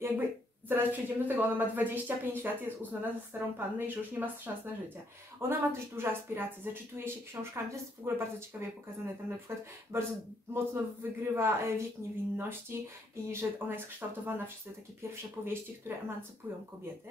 jakby zaraz przejdziemy do tego, ona ma 25 lat, jest uznana za starą pannę i że już nie ma szans na życie. Ona ma też duże aspiracje, zaczytuje się książkami, to jest w ogóle bardzo ciekawie pokazane, tam na przykład bardzo mocno wygrywa e, wiek niewinności i że ona jest kształtowana przez te takie pierwsze powieści, które emancypują kobiety.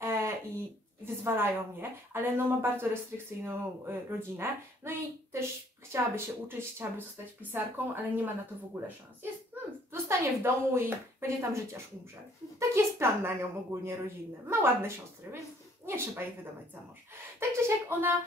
E, i wyzwalają je, ale no ma bardzo restrykcyjną e, rodzinę, no i też chciałaby się uczyć, chciałaby zostać pisarką, ale nie ma na to w ogóle szans. Jest, no, zostanie w domu i będzie tam żyć aż umrze. Taki jest plan na nią ogólnie rodzinny. Ma ładne siostry, więc nie trzeba jej wydawać za mąż. Tak czy ona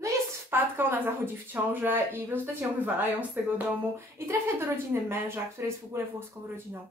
no jest wpadka, ona zachodzi w ciążę i w rezultacie ją wywalają z tego domu i trafia do rodziny męża, która jest w ogóle włoską rodziną.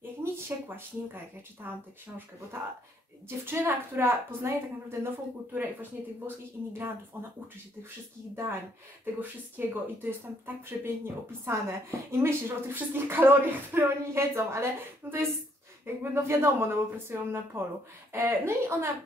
Jak nic siekła ślinka, jak ja czytałam tę książkę, bo ta dziewczyna, która poznaje tak naprawdę nową kulturę i właśnie tych włoskich imigrantów, ona uczy się tych wszystkich dań, tego wszystkiego i to jest tam tak przepięknie opisane i myślisz o tych wszystkich kaloriach, które oni jedzą, ale no to jest jakby no wiadomo, no bo pracują na polu. E, no i ona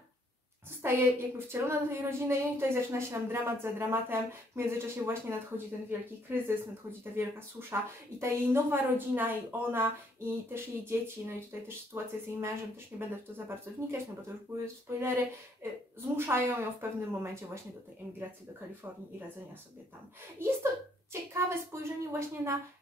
zostaje jakby wcielona do tej rodziny i tutaj zaczyna się nam dramat za dramatem. W międzyczasie właśnie nadchodzi ten wielki kryzys, nadchodzi ta wielka susza i ta jej nowa rodzina i ona i też jej dzieci, no i tutaj też sytuacja z jej mężem, też nie będę w to za bardzo wnikać, no bo to już były spoilery, y, zmuszają ją w pewnym momencie właśnie do tej emigracji do Kalifornii i radzenia sobie tam. I jest to ciekawe spojrzenie właśnie na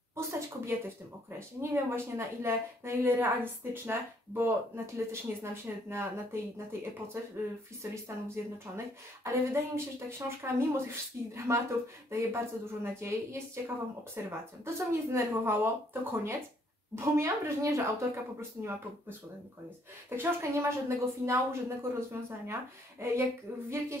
postać kobiety w tym okresie. Nie wiem właśnie na ile, na ile realistyczne, bo na tyle też nie znam się na, na, tej, na tej epoce w, w historii Stanów Zjednoczonych, ale wydaje mi się, że ta książka, mimo tych wszystkich dramatów, daje bardzo dużo nadziei jest ciekawą obserwacją. To, co mnie zdenerwowało, to koniec, bo miałam wrażenie, że autorka po prostu nie ma pomysłu na ten koniec. Ta książka nie ma żadnego finału, żadnego rozwiązania. E, Jak w Wielkiej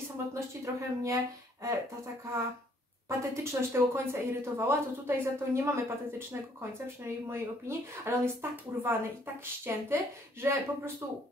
Samotności trochę mnie e, ta taka patetyczność tego końca irytowała, to tutaj za to nie mamy patetycznego końca, przynajmniej w mojej opinii, ale on jest tak urwany i tak ścięty, że po prostu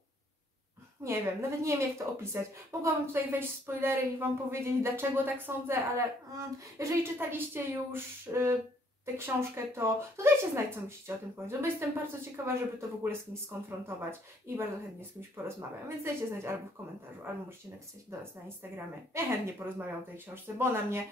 nie wiem, nawet nie wiem jak to opisać. Mogłabym tutaj wejść w spoilery i Wam powiedzieć, dlaczego tak sądzę, ale mm, jeżeli czytaliście już y, tę książkę, to, to dajcie znać, co myślicie o tym końcu, bo jestem bardzo ciekawa, żeby to w ogóle z kimś skonfrontować i bardzo chętnie z kimś porozmawiam, więc dajcie znać albo w komentarzu, albo możecie napisać do nas na Instagramie. Ja chętnie porozmawiam o tej książce, bo ona mnie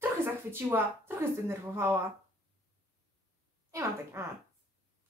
trochę zachwyciła, trochę zdenerwowała. I mam takie, a.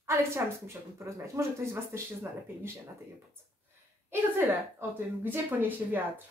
Ale chciałam z kimś o tym porozmawiać. Może ktoś z Was też się zna lepiej niż ja na tej epoce. I to tyle o tym, gdzie poniesie wiatr.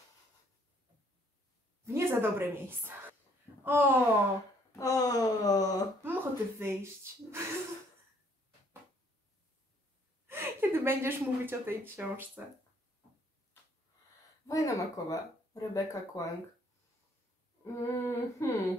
W nie za dobre miejsca. O, O, mam ochotę wyjść. Kiedy będziesz mówić o tej książce? Wojna makowa. Rebeka Kłang. Mhm.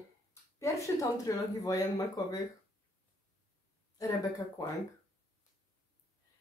Pierwszy tom trylogii wojen makowych. Rebeka Kłang.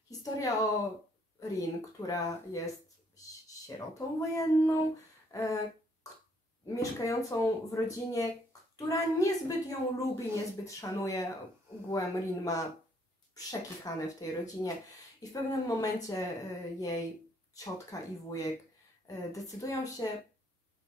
Historia o Rin, która jest sierotą wojenną, e, mieszkającą w rodzinie, która niezbyt ją lubi, niezbyt szanuje. Ogółem Rin ma przekichane w tej rodzinie i w pewnym momencie e, jej ciotka i wujek e, decydują się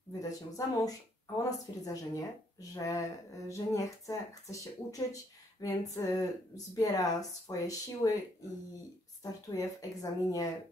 wydać ją za mąż, a ona stwierdza, że nie, że, e, że nie chce, chce się uczyć, więc e, zbiera swoje siły i startuje w egzaminie.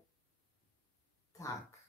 Tak,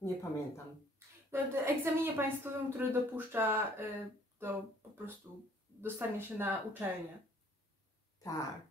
nie pamiętam. No, egzaminie państwowym, który dopuszcza y, do po prostu dostania się na uczelnię. Tak.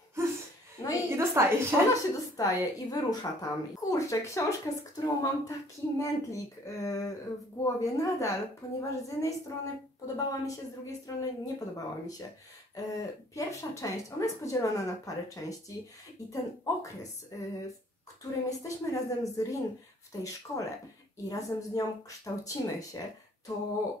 No I i dostaje się. Ona się dostaje i wyrusza tam. Kurczę, książka, z którą mam taki mętlik yy, w głowie nadal, ponieważ z jednej strony podobała mi się, z drugiej strony nie podobała mi się. Yy, Pierwsza część, ona jest podzielona na parę części i ten okres, yy, w którym jesteśmy razem z Rin w tej szkole i razem z nią kształcimy się, to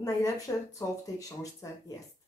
najlepsze, co w tej książce jest.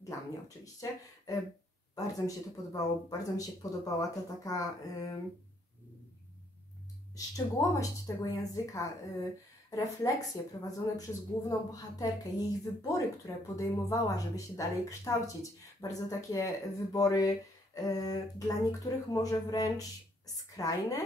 Dla mnie oczywiście. Bardzo mi się to podobało, bardzo mi się podobała ta taka szczegółowość tego języka, y, refleksje prowadzone przez główną bohaterkę, jej wybory, które podejmowała, żeby się dalej kształcić. Bardzo takie wybory y, dla niektórych może wręcz skrajne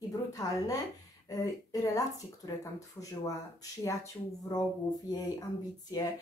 i brutalne. Y, relacje, które tam tworzyła, przyjaciół, wrogów, jej ambicje,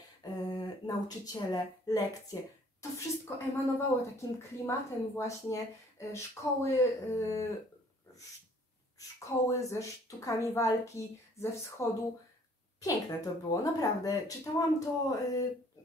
nauczyciele, lekcje to wszystko emanowało takim klimatem właśnie e, szkoły, e, sz- szkoły ze sztukami walki ze wschodu. Piękne to było, naprawdę. Czytałam to e,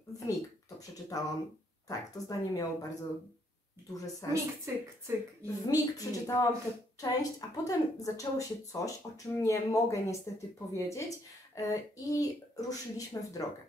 w mig, to przeczytałam. Tak, to zdanie miało bardzo duży sens. Mik, cyk, cyk. I W mig przeczytałam tę część, a potem zaczęło się coś, o czym nie mogę niestety powiedzieć, i ruszyliśmy w drogę.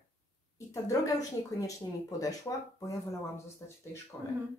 I ta droga już niekoniecznie mi podeszła, bo ja wolałam zostać w tej szkole. Mhm.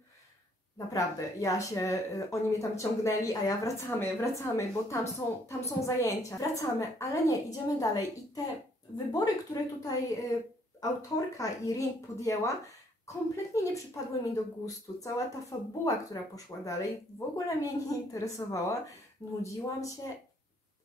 Naprawdę, ja się, y, oni mnie tam ciągnęli, a ja wracamy, wracamy, bo tam są, tam są zajęcia. Wracamy, ale nie, idziemy dalej. I te wybory, które tutaj y, autorka i Rin podjęła, kompletnie nie przypadły mi do gustu. Cała ta fabuła, która poszła dalej, w ogóle mnie nie interesowała. Nudziłam się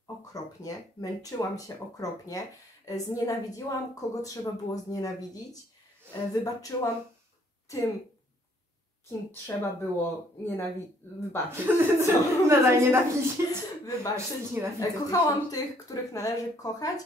okropnie, męczyłam się okropnie, znienawidziłam kogo trzeba było znienawidzić, y, wybaczyłam tym, kim trzeba było nienawi- wybaczyć. Co? Nadal nienawidzić. Wybaczyć. Nienawidzę tej Kochałam tych, których należy kochać,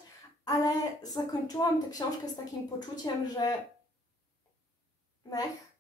ale zakończyłam tę książkę z takim poczuciem, że mech.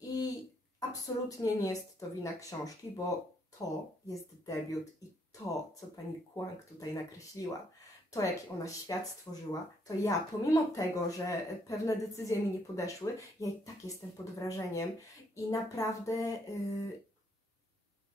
I absolutnie nie jest to wina książki, bo to jest debiut i to, co pani Kłank tutaj nakreśliła, to jaki ona świat stworzyła, to ja, pomimo tego, że pewne decyzje mi nie podeszły, ja i tak jestem pod wrażeniem i naprawdę yy,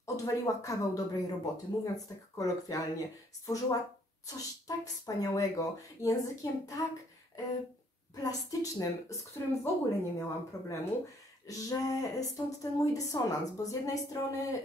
odwaliła kawał dobrej roboty, mówiąc tak kolokwialnie. Stworzyła coś tak wspaniałego, językiem tak yy, plastycznym, z którym w ogóle nie miałam problemu, że stąd ten mój dysonans, bo z jednej strony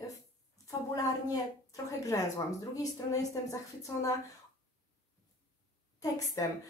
fabularnie trochę grzęzłam, z drugiej strony jestem zachwycona tekstem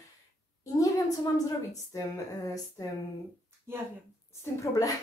i nie wiem, co mam zrobić z tym, e, z tym, Ja wiem. z tym problemem.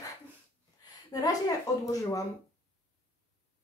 Na razie odłożyłam,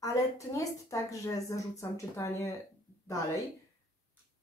ale to nie jest tak, że zarzucam czytanie dalej.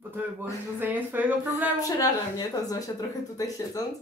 Bo to by było rozwiązanie swojego problemu. Przeraża mnie ta Zosia trochę tutaj siedząc.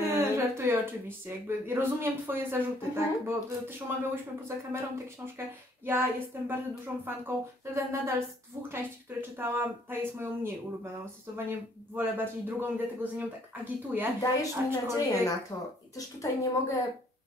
Nie, E, żartuję oczywiście. Jakby rozumiem Twoje zarzuty, Mhm. tak? Bo to też omawiałyśmy poza kamerą tę książkę. Ja jestem bardzo dużą fanką. Nadal, nadal z dwóch części, które czytałam, ta jest moją mniej ulubioną. Zdecydowanie wolę bardziej drugą i dlatego za nią tak agituję. Dajesz mi nadzieję na to. I też tutaj nie mogę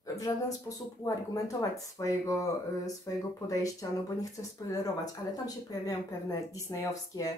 w żaden sposób uargumentować swojego, y, swojego podejścia, no bo nie chcę spoilerować, ale tam się pojawiają pewne disneyowskie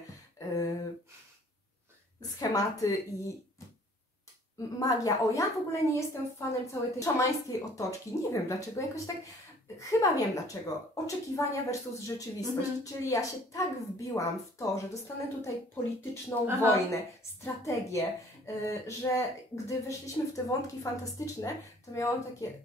schematy i magia. O, ja w ogóle nie jestem fanem całej tej szamańskiej otoczki. Nie wiem dlaczego, jakoś tak... Chyba wiem dlaczego. Oczekiwania versus rzeczywistość. Mhm. Czyli ja się tak wbiłam w to, że dostanę tutaj polityczną Aha. wojnę, strategię, y, że gdy weszliśmy w te wątki fantastyczne, to miałam takie.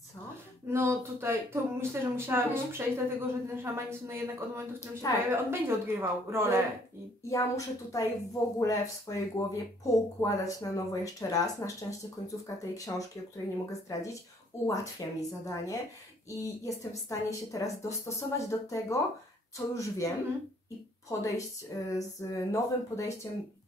Co? No tutaj to myślę, że musiałabyś Mhm. przejść, dlatego że ten szamanizm no jednak od momentu, w którym się Tak. pojawia, on będzie odgrywał rolę. I Ja muszę tutaj w ogóle w swojej głowie poukładać na nowo jeszcze raz. Na szczęście końcówka tej książki, o której nie mogę zdradzić, ułatwia mi zadanie i jestem w stanie się teraz dostosować do tego, co już wiem Mhm. i podejść y, z nowym podejściem,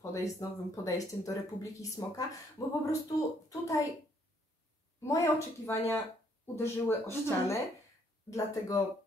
podejść z nowym podejściem do Republiki Smoka, bo po prostu tutaj moje oczekiwania uderzyły o Mhm. ścianę, dlatego,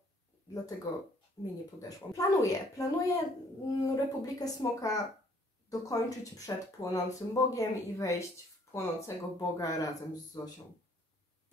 dlatego mi nie podeszło. Planuję, planuję mm, Republikę Smoka dokończyć przed płonącym Bogiem i wejść w płonącego Boga razem z Zosią.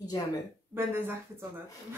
Idziemy. Będę zachwycona tym.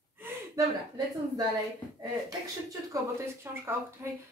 Dobra, lecąc dalej. E, tak szybciutko, bo to jest książka, o której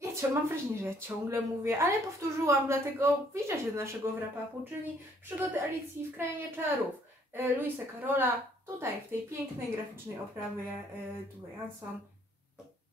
ja cię, mam wrażenie, że ja ciągle mówię, ale powtórzyłam, dlatego wlicza się do naszego wrapapu, czyli przygody Alicji w Krainie Czarów. E, Luisa Carola, tutaj w tej pięknej graficznej oprawie e, Tuve Jansson.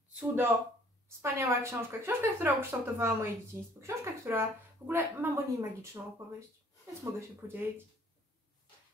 Cudo, wspaniała książka. Książka, która ukształtowała moje dzieciństwo. Książka, która w ogóle mam o niej magiczną opowieść, więc mogę się podzielić.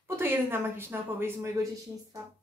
Bo to jedyna magiczna opowieść z mojego dzieciństwa.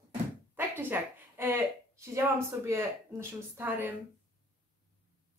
Tak czy siak. E, siedziałam sobie w naszym starym,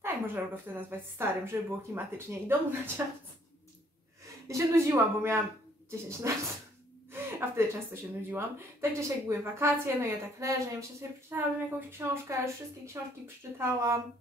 tak można go wtedy nazwać starym, żeby było klimatycznie i domu na ciastce. Ja się nudziłam, bo miałam 10 lat. Wtedy często się nudziłam. Tak czy siak były wakacje, no ja tak leżę, ja myślę sobie, przeczytałabym jakąś książkę, ale wszystkie książki przeczytałam.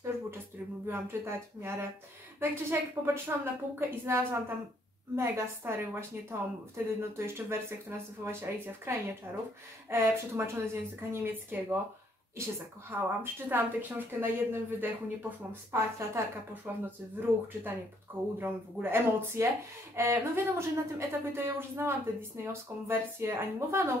To już był czas, który lubiłam czytać w miarę. Tak czy siak popatrzyłam na półkę i znalazłam tam mega stary właśnie tom, wtedy no to jeszcze wersja, która nazywała się Alicja w Krainie Czarów, e, przetłumaczony z języka niemieckiego i się zakochałam. Przeczytałam tę książkę na jednym wydechu, nie poszłam spać, latarka poszła w nocy w ruch, czytanie pod kołudrą, w ogóle emocje. E, no wiadomo, że na tym etapie to ja już znałam tę disneyowską wersję animowaną,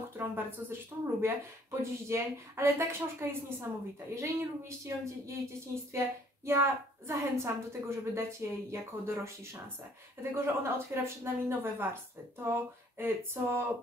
którą bardzo zresztą lubię po dziś dzień, ale ta książka jest niesamowita. Jeżeli nie lubiliście ją, jej w dzieciństwie, ja zachęcam do tego, żeby dać jej jako dorośli szansę. Dlatego, że ona otwiera przed nami nowe warstwy. To, y, co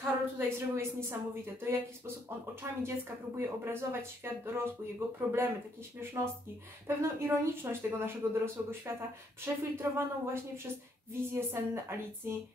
Karol tutaj zrobił, jest niesamowite. To, w jaki sposób on oczami dziecka próbuje obrazować świat dorosły, jego problemy, takie śmieszności, pewną ironiczność tego naszego dorosłego świata, przefiltrowaną właśnie przez wizję senne Alicji.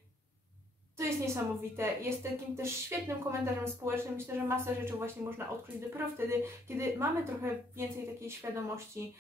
To jest niesamowite. Jest takim też świetnym komentarzem społecznym. Myślę, że masę rzeczy właśnie można odkryć dopiero wtedy, kiedy mamy trochę więcej takiej świadomości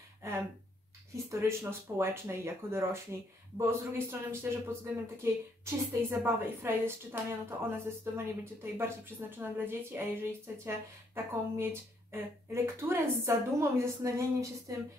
historyczno-społecznej jako dorośli, bo z drugiej strony myślę, że pod względem takiej czystej zabawy i frajdy z czytania, no to ona zdecydowanie będzie tutaj bardziej przeznaczona dla dzieci, a jeżeli chcecie taką mieć e, lekturę z zadumą i zastanawianiem się z tym,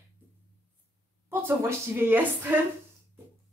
po co właściwie jestem,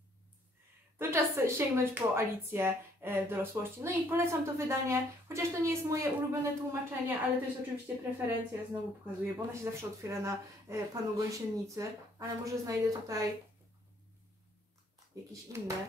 to czas sięgnąć po Alicję e, w dorosłości. No i polecam to wydanie, chociaż to nie jest moje ulubione tłumaczenie, ale to jest oczywiście preferencja, znowu pokazuję, bo ona się zawsze otwiera na e, panu gąsienicy, ale może znajdę tutaj jakieś inne,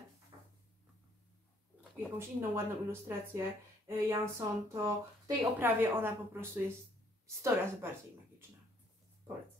jakąś inną ładną ilustrację. y, Jansson, to w tej oprawie ona po prostu jest 100 razy bardziej magiczna. Polecam.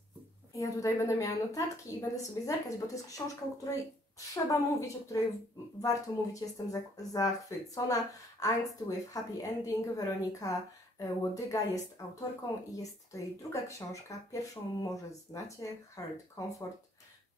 Ja tutaj będę miała notatki i będę sobie zerkać, bo to jest książka, o której trzeba mówić, o której warto mówić. Jestem zachwycona. Angst with Happy Ending. Weronika e, Łodyga jest autorką i jest to jej druga książka. Pierwszą może znacie, Hard Comfort,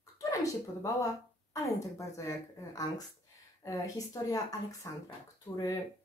która mi się podobała, ale nie tak bardzo jak e, Angst. E, Historia Aleksandra, który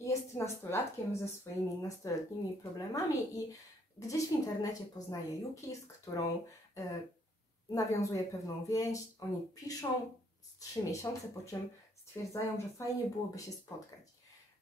jest nastolatkiem ze swoimi nastoletnimi problemami i gdzieś w internecie poznaje Yuki, z którą e, nawiązuje pewną więź. Oni piszą z trzy miesiące, po czym stwierdzają, że fajnie byłoby się spotkać.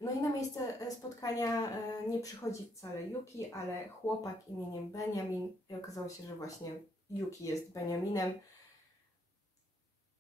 No i na miejsce spotkania nie przychodzi wcale Yuki, ale chłopak imieniem Benjamin. I okazało się, że właśnie Yuki jest Benjaminem.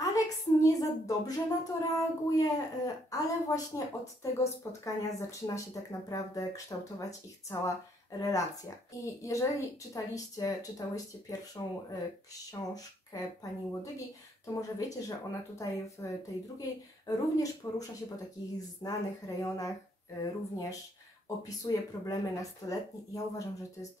Alex nie za dobrze na to reaguje, e, ale właśnie od tego spotkania zaczyna się tak naprawdę kształtować ich cała relacja. I jeżeli czytaliście, czytałyście pierwszą e, książkę pani Łodygi, to może wiecie, że ona tutaj w tej drugiej również porusza się po takich znanych rejonach, e, również opisuje problemy nastoletnie i ja uważam, że to jest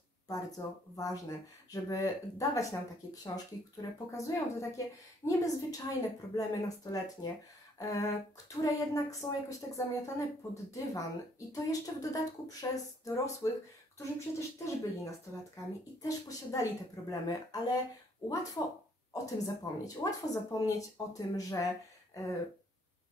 bardzo ważne, żeby dawać nam takie książki, które pokazują te takie niby zwyczajne problemy nastoletnie, e, które jednak są jakoś tak zamiatane pod dywan i to jeszcze w dodatku przez dorosłych, którzy przecież też byli nastolatkami i też posiadali te problemy, ale łatwo o tym zapomnieć. Łatwo zapomnieć o tym, że e,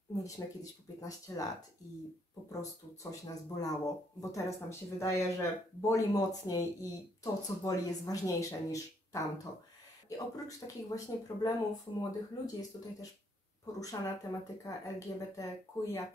mieliśmy kiedyś po 15 lat i po prostu coś nas bolało, bo teraz nam się wydaje, że boli mocniej i to, co boli, jest ważniejsze niż tamto. I oprócz takich właśnie problemów młodych ludzi jest tutaj też poruszana tematyka LGBTQIA+,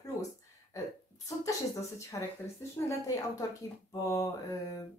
e, co też jest dosyć charakterystyczne dla tej autorki, bo e,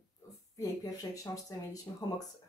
w jej pierwszej książce mieliśmy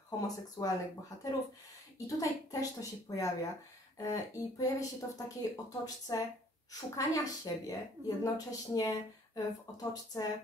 homoseksualnych bohaterów i tutaj też to się pojawia. E, I pojawia się to w takiej otoczce szukania siebie, jednocześnie e, w otoczce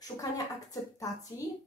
szukania akceptacji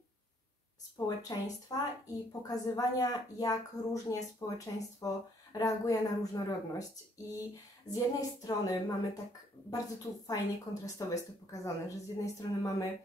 społeczeństwa i pokazywania, jak różnie społeczeństwo reaguje na różnorodność. I z jednej strony mamy tak, bardzo tu fajnie kontrastowo jest to pokazane, że z jednej strony mamy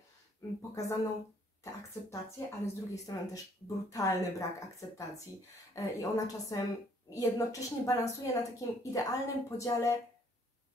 mm, pokazaną tę akceptację, ale z drugiej strony też brutalny brak akceptacji. E, I ona czasem jednocześnie balansuje na takim idealnym podziale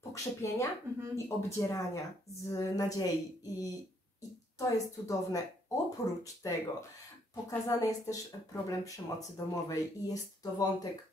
pokrzepienia Mhm. i obdzierania z nadziei. I, I to jest cudowne. Oprócz tego pokazany jest też problem przemocy domowej i jest to wątek,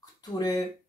który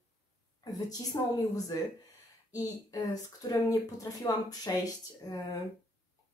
wycisnął mi łzy i y, z którym nie potrafiłam przejść y,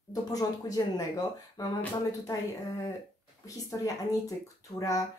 do porządku dziennego. Mamy, mamy tutaj y, historię Anity, która e,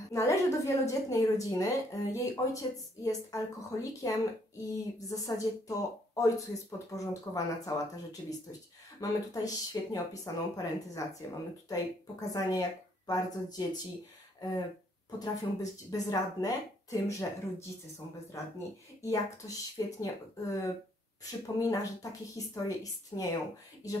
należy do wielodzietnej rodziny. E, Jej ojciec jest alkoholikiem i w zasadzie to ojcu jest podporządkowana cała ta rzeczywistość. Mamy tutaj świetnie opisaną parentyzację. Mamy tutaj pokazanie, jak bardzo dzieci e, potrafią być bezradne tym, że rodzice są bezradni i jak to świetnie e, przypomina, że takie historie istnieją i że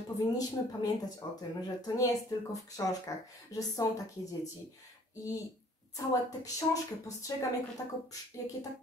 powinniśmy pamiętać o tym, że to nie jest tylko w książkach, że są takie dzieci. I całą tę książkę postrzegam jako, przy- jakie tak,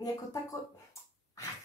jako, tako, ach,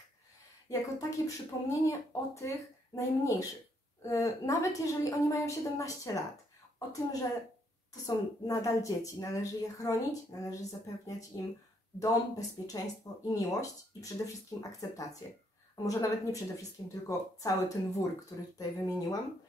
jako takie przypomnienie o tych najmniejszych. Yy, Nawet jeżeli oni mają 17 lat, o tym, że to są nadal dzieci, należy je chronić, należy zapewniać im dom, bezpieczeństwo i miłość i przede wszystkim akceptację. A może nawet nie przede wszystkim, tylko cały ten wór, który tutaj wymieniłam.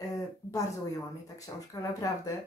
Yy, Bardzo ujęła mnie ta książka, naprawdę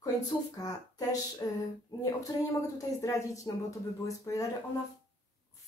końcówka też, y, nie, o której nie mogę tutaj zdradzić, no bo to by były spoilery, ona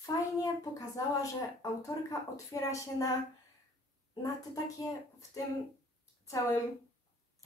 fajnie pokazała, że autorka otwiera się na, na te takie w tym całym,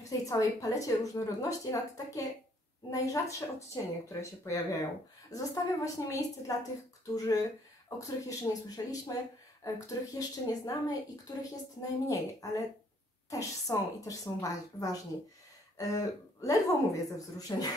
w tej całej palecie różnorodności, na te takie najrzadsze odcienie, które się pojawiają. Zostawia właśnie miejsce dla tych, którzy, o których jeszcze nie słyszeliśmy, e, których jeszcze nie znamy i których jest najmniej, ale też są i też są wa- ważni. Ledwo mówię ze wzruszenia.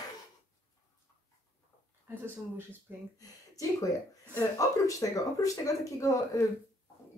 Ale to, co mówisz, jest piękne. Dziękuję. E, oprócz tego, oprócz tego takiego e,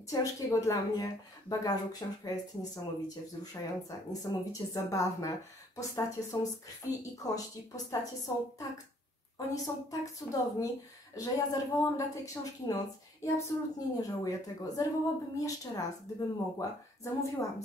ciężkiego dla mnie bagażu, książka jest niesamowicie wzruszająca, niesamowicie zabawna. Postacie są z krwi i kości, postacie są tak Oni są tak cudowni, że ja zerwałam dla tej książki noc i absolutnie nie żałuję tego. Zerwałabym jeszcze raz, gdybym mogła. Zamówiłam.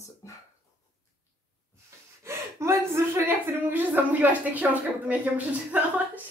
Moment wzruszenia, który mówisz, że zamówiłaś tę książkę po tym, jak ją przeczytałaś.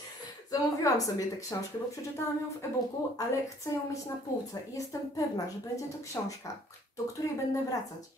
Zamówiłam sobie tę książkę, bo przeczytałam ją w e-booku, ale chcę ją mieć na półce i jestem pewna, że będzie to książka, do której będę wracać.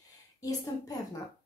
I jestem pewna,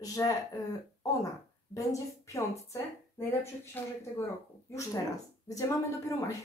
że y, ona będzie w piątce najlepszych książek tego roku. Już Mhm. teraz, gdzie mamy dopiero maj.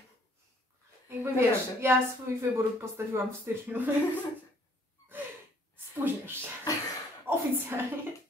Jakby wiesz, ja swój wybór postawiłam w styczniu. Spóźniasz się. Oficjalnie.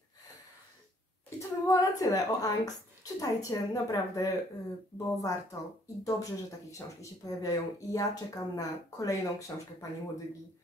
To by było na tyle o angst. Czytajcie, naprawdę, y, bo warto. I dobrze, że takie książki się pojawiają. I ja czekam na kolejną książkę pani Łodygi.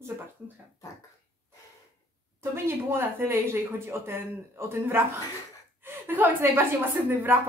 Zobacz ten tcham. Tak. To by nie było na tyle, jeżeli chodzi o ten, o ten wrap. To chyba jest najbardziej masywny wrap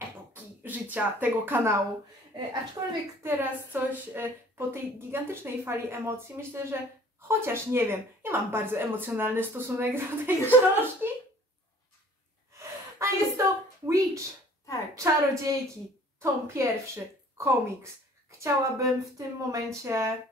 epoki życia tego kanału. E, aczkolwiek teraz coś e, po tej gigantycznej fali emocji, myślę, że chociaż nie wiem, ja mam bardzo emocjonalny stosunek do tej książki. A jest to Witch, tak, Czarodziejki, tom pierwszy, komiks. Chciałabym w tym momencie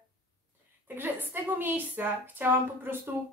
Także z tego miejsca chciałam po prostu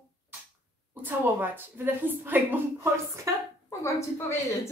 ucałować wydawnictwo Egmont Polska. Mogłam Ci powiedzieć.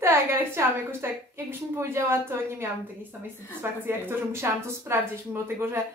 Tak, ale chciałam jakoś tak, jakbyś mi powiedziała, to nie miałam takiej samej satysfakcji jak to, że musiałam to sprawdzić, mimo tego, że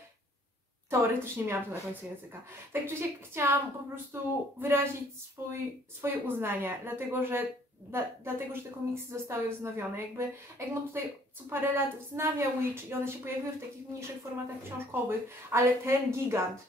teoretycznie miałam to na końcu języka. Tak czy siak chciałam po prostu wyrazić swój, swoje uznanie, dlatego że, dla, dlatego, że te komiksy zostały wznowione. Jakby Egmont tutaj co parę lat wznawia Witch i one się pojawiły w takich mniejszych formatach książkowych, ale ten gigant,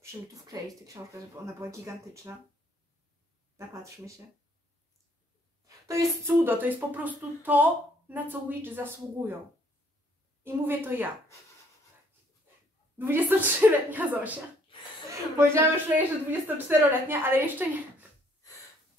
proszę mi tu wkleić tę książkę, żeby ona była gigantyczna. Napatrzmy się. To jest cudo, to jest po prostu to, na co Witch zasługują. I mówię to ja. 23-letnia Zosia. Powiedziałam już że 24-letnia, ale jeszcze nie.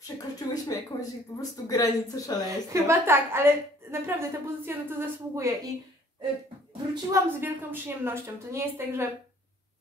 Przekroczyłyśmy jakąś po prostu granicę szaleństwa. Chyba tak, ale naprawdę ta pozycja na to zasługuje i y, wróciłam z wielką przyjemnością. To nie jest tak, że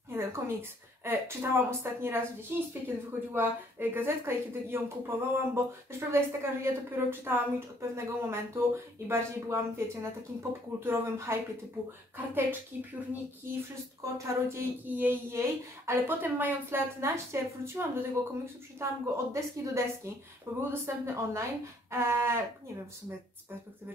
ja ten komiks czytałam ostatni raz w dzieciństwie, kiedy wychodziła e, gazetka i kiedy ją kupowałam, bo też prawda jest taka, że ja dopiero czytałam Mitch od pewnego momentu i bardziej byłam, wiecie, na takim popkulturowym hypie typu karteczki, piórniki, wszystko, czarodziejki, jej, jej, ale potem mając lat naście wróciłam do tego komiksu, przeczytałam go od deski do deski, bo był dostępny online, e, nie wiem w sumie z perspektywy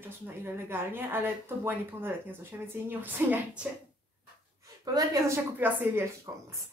czasu na ile legalnie, ale to była niepełnoletnia Zosia, więc jej nie oceniajcie. Pełnoletnia Zosia kupiła sobie wielki komiks.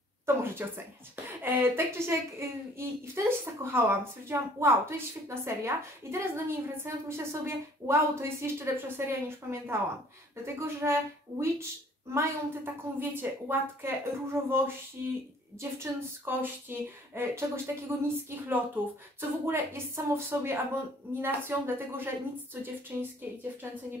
To możecie oceniać. E, tak czy siak, y, i, i wtedy się zakochałam. Stwierdziłam, wow, to jest świetna seria. I teraz do niej wracając, myślę sobie, wow, to jest jeszcze lepsza seria niż pamiętałam. Dlatego, że Witch mają tę taką, wiecie, łatkę różowości, dziewczynskości, e, czegoś takiego niskich lotów, co w ogóle jest samo w sobie abominacją, dlatego że nic co dziewczyńskie i dziewczęce nie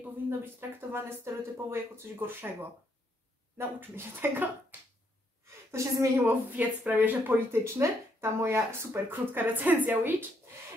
powinno być traktowane stereotypowo jako coś gorszego. Nauczmy się tego. To się zmieniło w wiec prawie że polityczny. Ta moja super krótka recenzja Witch.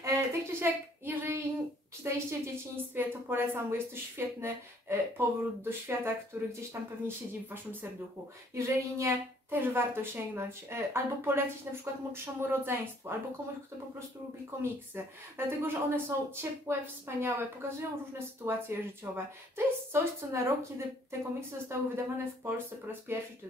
E, tak czy siak, jeżeli czytaliście w dzieciństwie, to polecam, bo jest to świetny e, powrót do świata, który gdzieś tam pewnie siedzi w waszym serduchu. Jeżeli nie, też warto sięgnąć. E, albo polecić na przykład młodszemu rodzeństwu, albo komuś, kto po prostu lubi komiksy. Dlatego, że one są ciepłe, wspaniałe, pokazują różne sytuacje życiowe. To jest coś, co na rok, kiedy te komiksy zostały wydawane w Polsce po raz pierwszy, czy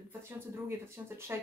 2002, 2003,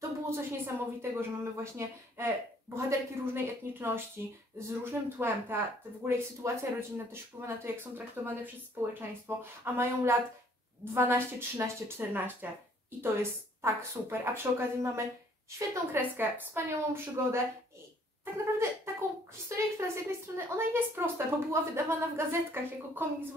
to było coś niesamowitego, że mamy właśnie e, bohaterki różnej etniczności, z różnym tłem, ta, ta w ogóle ich sytuacja rodzinna też wpływa na to, jak są traktowane przez społeczeństwo, a mają lat 12, 13, 14 i to jest tak super, a przy okazji mamy świetną kreskę, wspaniałą przygodę i tak naprawdę taką historię, która z jednej strony ona jest prosta, bo była wydawana w gazetkach jako komiks w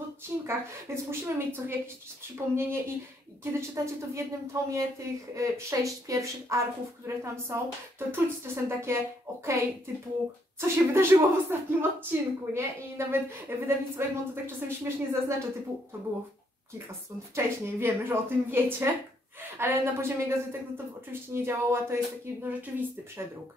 odcinkach, więc musimy mieć sobie jakieś przypomnienie i kiedy czytacie to w jednym tomie tych y, sześć pierwszych arków, które tam są, to czuć czasem takie okej, typu co się wydarzyło w ostatnim odcinku, nie? I nawet wydawnictwo Egmont to tak czasem śmiesznie zaznacza, typu to było kilka stron wcześniej, wiemy, że o tym wiecie, ale na poziomie gazetek no to oczywiście nie działało, a to jest taki no, rzeczywisty przedruk.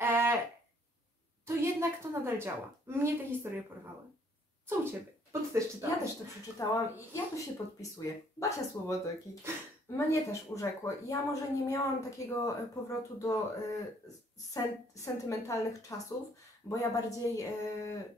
E, to jednak to nadal działa. Mnie te historie porwały. Co u Ciebie? Bo Ty też czytałaś. Ja też to przeczytałam i ja tu się podpisuję. Basia Słowoteki. Mnie też urzekło. Ja może nie miałam takiego e, powrotu do e, sen, sentymentalnych czasów, bo ja bardziej e,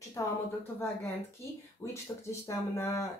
czytałam odlotowe agentki. Witch to gdzieś tam na,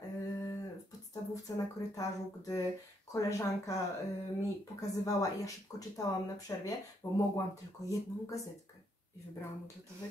w podstawówce na korytarzu, gdy koleżanka mi pokazywała i ja szybko czytałam na przerwie, bo mogłam tylko jedną gazetkę. I wybrałam odlotowe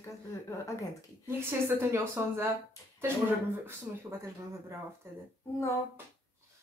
agentki. Nikt się za to nie osądza. Też może bym, w sumie chyba też bym wybrała wtedy. No,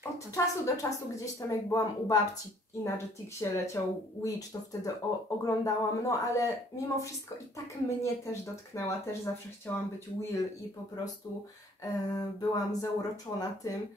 od czasu do czasu gdzieś tam jak byłam u babci i na Jetixie leciał Witch, to wtedy o, oglądałam, no ale mimo wszystko i tak mnie też dotknęła, też zawsze chciałam być Will i po prostu e, byłam zauroczona tym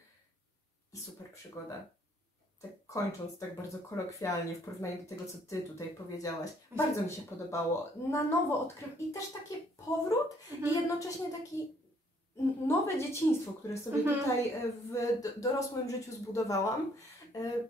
i super przygoda. Tak kończąc tak bardzo kolokwialnie w porównaniu do tego, co Ty tutaj powiedziałaś. Bardzo mi się podobało. Na nowo odkryłam i też taki powrót Mhm. i jednocześnie taki nowe dzieciństwo, które sobie Mhm. tutaj e, w dorosłym życiu zbudowałam. E,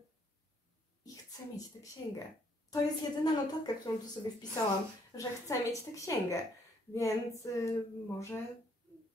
I chcę mieć tę księgę. To jest jedyna notatka, którą tu sobie wpisałam, że chcę mieć tę księgę. Więc y, może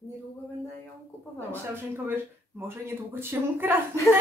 niedługo będę ją kupowała. Myślałam, że mi powiesz, może niedługo ci ją ukradnę.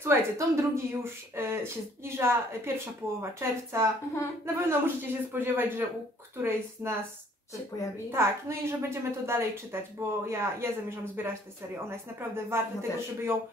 Słuchajcie, tom drugi już e, się zbliża, pierwsza połowa czerwca. Mhm. Na pewno możecie się spodziewać, że u którejś z nas Się pojawi. Tak, no i że będziemy to dalej czytać, bo ja, ja zamierzam zbierać tę serię. Ona jest naprawdę warta No tego, też. żeby ją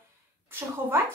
przechować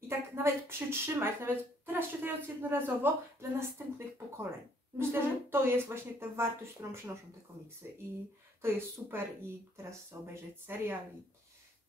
i tak nawet przytrzymać, nawet teraz czytając jednorazowo dla następnych pokoleń. Myślę, Mhm. że to jest właśnie ta wartość, którą przynoszą te komiksy i to jest super i teraz chcę obejrzeć serial i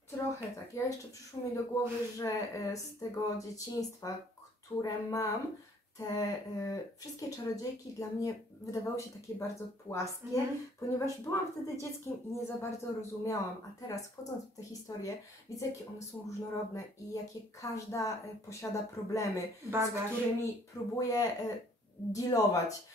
Trochę tak. Ja jeszcze przyszło mi do głowy, że e, z tego dzieciństwa, które mam, te e, wszystkie czarodziejki dla mnie wydawały się takie bardzo płaskie, ponieważ byłam wtedy dzieckiem i nie za bardzo rozumiałam, a teraz wchodząc w te historie, widzę jakie one są różnorodne i jakie każda e, posiada problemy, bagaż. z którymi próbuje e, dealować.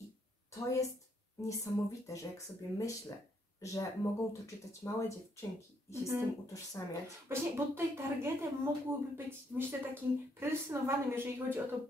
I to jest niesamowite, że jak sobie myślę, że mogą to czytać małe dziewczynki i się z Mhm. tym utożsamiać. Właśnie, bo tutaj targetem mógłby być, myślę, takim predestynowanym, jeżeli chodzi o to,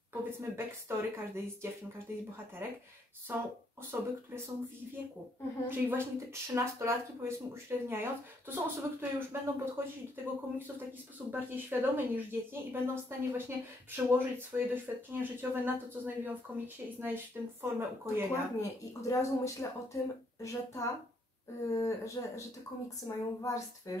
powiedzmy, backstory każdej z dziewczyn, każdej z bohaterek, są osoby, które są w ich wieku. Czyli właśnie te trzynastolatki, powiedzmy uśredniając, to są osoby, które już będą podchodzić do tego komiksu w taki sposób bardziej świadomy niż dzieci i będą w stanie właśnie przyłożyć swoje doświadczenia życiowe na to, co znajdują w komiksie i znaleźć w tym formę ukojenia. Dokładnie. I od razu myślę o tym, że ta, y, że, że te komiksy mają warstwy,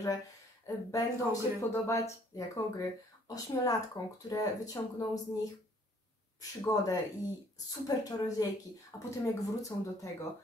że y, będą się podobać jako gry ośmiolatkom, które wyciągną z nich przygodę i super czarodziejki, a potem jak wrócą do tego,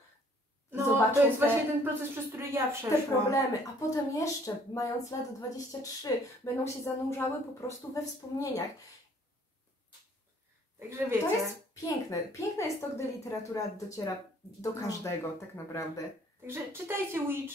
No, zobaczą to jest te, właśnie ten proces, przez który ja te przeszłam. problemy, a potem jeszcze, mając lat 23, będą się zanurzały po prostu we wspomnieniach. Także wiecie, To jest piękne. Piękne jest to, gdy literatura dociera do No. każdego, tak naprawdę. także czytajcie Witch.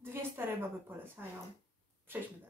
Dwie stare baby polecają. Przejdźmy dalej.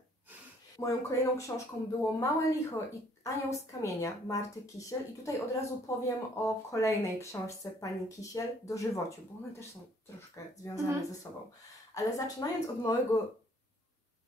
Moją kolejną książką było Małe Licho i Anioł z Kamienia Marty Kisiel i tutaj od razu powiem o kolejnej książce pani Kisiel, Dożywociu, bo one też są troszkę związane Mhm. ze sobą. Ale zaczynając od Małego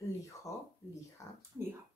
Licho, Licha, Licho.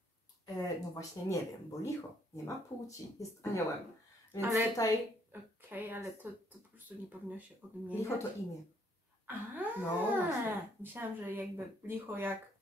e, no właśnie nie wiem, bo Licho nie ma płci, jest aniołem. Więc Ale- tutaj Okej, ale to, to po prostu nie powinno się odmieniać. Licho to imię. A, No właśnie. Myślałam, że jakby licho jak...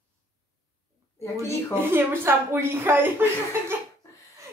Jak uli- Licho. Nie myślałam u licha i...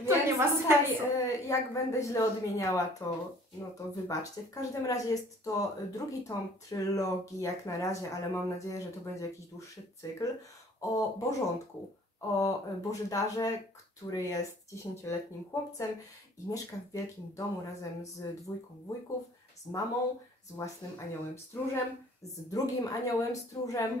To nie ma sensu. e, Jak będę źle odmieniała, to, no to wybaczcie. W każdym razie jest to drugi tom trylogii jak na razie, ale mam nadzieję, że to będzie jakiś dłuższy cykl o Bożątku, o Bożydarze, który jest dziesięcioletnim chłopcem i mieszka w wielkim domu razem z dwójką wujków, z mamą, z własnym aniołem stróżem, z drugim aniołem stróżem,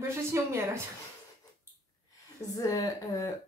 By żyć nie umierać. Z e,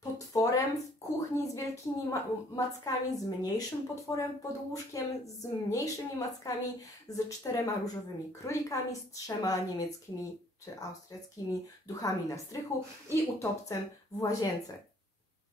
potworem w kuchni z wielkimi ma- mackami, z mniejszym potworem pod łóżkiem, z mniejszymi mackami, z czterema różowymi królikami, z trzema niemieckimi czy austriackimi duchami na strychu i utopcem w łazience.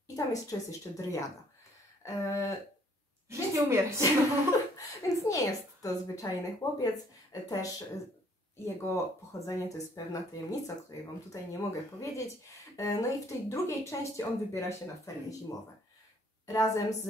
I tam jeszcze jest jeszcze dryada. E, Żyć nie umierać. więc nie jest to zwyczajny chłopiec. E, Też e, jego pochodzenie to jest pewna tajemnica, o której Wam tutaj nie mogę powiedzieć. E, No i w tej drugiej części on wybiera się na ferie zimowe. Razem z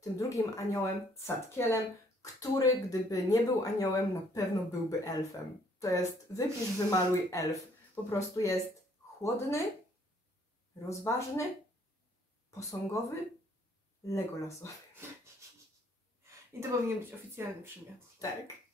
tym drugim aniołem, Sadkielem, który gdyby nie był aniołem, na pewno byłby elfem. To jest wypisz, wymaluj elf. Po prostu jest chłodny, rozważny, posągowy, legolasowy. I to powinien być oficjalny przymiot. Tak.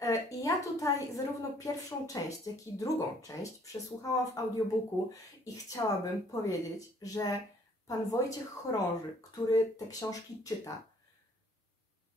E, I ja tutaj zarówno pierwszą część, jak i drugą część przesłuchałam w audiobooku i chciałabym powiedzieć, że pan Wojciech Chorąży, który te książki czyta,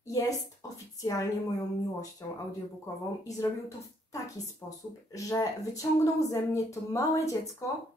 jest oficjalnie moją miłością audiobookową i zrobił to w taki sposób, że wyciągnął ze mnie to małe dziecko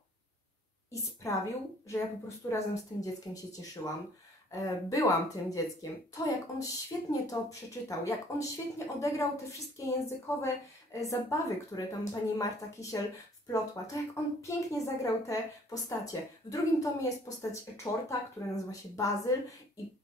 i sprawił, że ja po prostu razem z tym dzieckiem się cieszyłam. E, Byłam tym dzieckiem. To, jak on świetnie to przeczytał, jak on świetnie odegrał te wszystkie językowe e, zabawy, które tam pani Marta Kisiel wplotła, to jak on pięknie zagrał te postacie. W drugim tomie jest postać Czorta, który nazywa się Bazyl i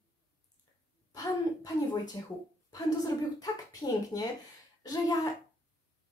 pan, panie Wojciechu, pan to zrobił tak pięknie, że ja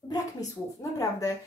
brak mi słów, naprawdę.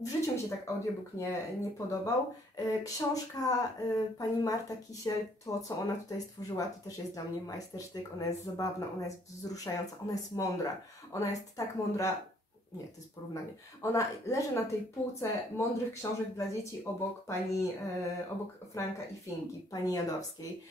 W życiu mi się tak audiobook nie, nie podobał. E, Książka e, pani Marta Kisiel, to co ona tutaj stworzyła, to też jest dla mnie majstersztyk. Ona jest zabawna, ona jest wzruszająca, ona jest mądra. Ona jest tak mądra, nie, to jest porównanie. Ona leży na tej półce mądrych książek dla dzieci obok pani, e, obok Franka i Finki, pani Jadowskiej.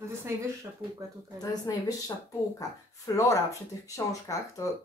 No to jest najwyższa półka tutaj. to jest najwyższa półka. Flora przy tych książkach to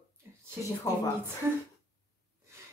w chowa.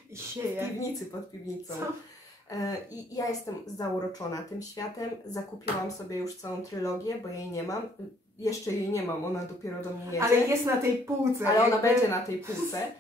piwnicy. I w sieje. piwnicy pod piwnicą. Co? E, I ja jestem zauroczona tym światem. Zakupiłam sobie już całą trylogię, bo jej nie mam. Jeszcze jej nie mam, ona dopiero do mnie jedzie. Ale jest na tej półce. Ale ona będzie na tej półce.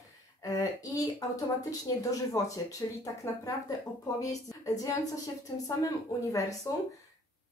E, I automatycznie dożywocie, czyli tak naprawdę opowieść dziejąca się w tym samym uniwersum.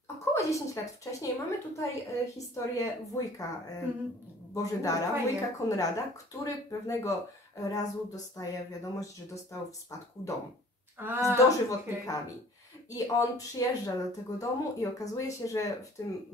Około 10 lat wcześniej mamy tutaj e, historię wujka Mhm. Bożydara, No, wujka Konrada, który pewnego razu dostaje wiadomość, że dostał w spadku dom A, z dożywotnikami. I on przyjeżdża do tego domu i okazuje się, że w tym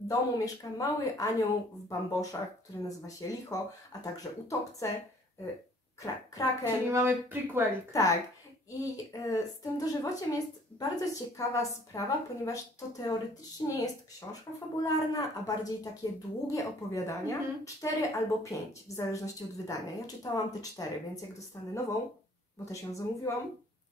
domu mieszka mały anioł w bamboszach, który nazywa się Licho, a także utopce, y, kra kraken. Czyli mamy prequelik. Tak. I y, z tym dożywociem jest bardzo ciekawa sprawa, ponieważ to teoretycznie jest książka fabularna, a bardziej takie długie opowiadania. Mhm. Cztery albo pięć, w zależności od wydania. Ja czytałam te cztery, więc jak dostanę nową, bo też ją zamówiłam,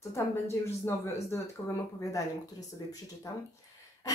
to tam będzie już z, nowy, z dodatkowym opowiadaniem, które sobie przeczytam.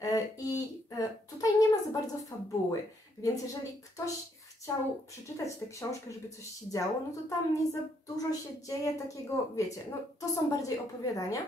E, I e, tutaj nie ma za bardzo fabuły, więc jeżeli ktoś chciał przeczytać tę książkę, żeby coś się działo, no to tam nie za dużo się dzieje takiego, wiecie, no to są bardziej opowiadania,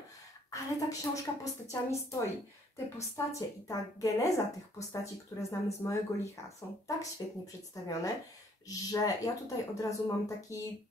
ale ta książka postaciami stoi. Te postacie i ta geneza tych postaci, które znamy z Małego Licha, są tak świetnie przedstawione, że ja tutaj od razu mam taki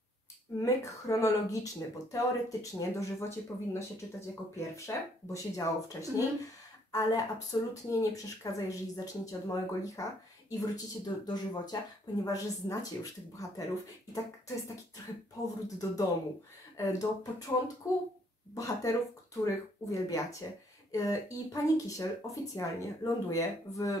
myk chronologiczny, bo teoretycznie dożywocie powinno się czytać jako pierwsze, bo się działo wcześniej, Mhm. ale absolutnie nie przeszkadza, jeżeli zaczniecie od Małego Licha i wrócicie do, do żywocia, ponieważ znacie już tych bohaterów i tak to jest taki trochę powrót do domu, e, do początku bohaterów, których uwielbiacie. E, I pani Kisiel oficjalnie ląduje w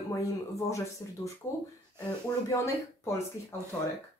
moim worze w serduszku e, ulubionych polskich autorek.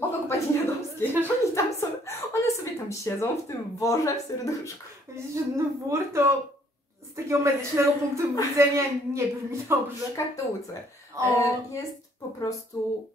Obok pani Jadowskiej. Oni tam są, one sobie tam siedzą w tym worze w serduszku. Widzisz, że ten wór to z takiego medycznego punktu widzenia nie brzmi w dobrze. szkatułce. O, E, jest po prostu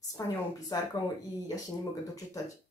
wspaniałą pisarką i ja się nie mogę doczytać,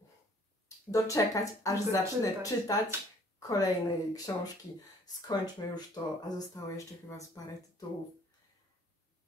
doczekać, aż Doczytać. zacznę czytać kolejne jej książki. Skończmy już to, a zostało jeszcze chyba z parę tytułów.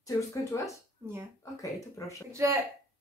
Ty już skończyłaś? nie. Okej, to proszę. Także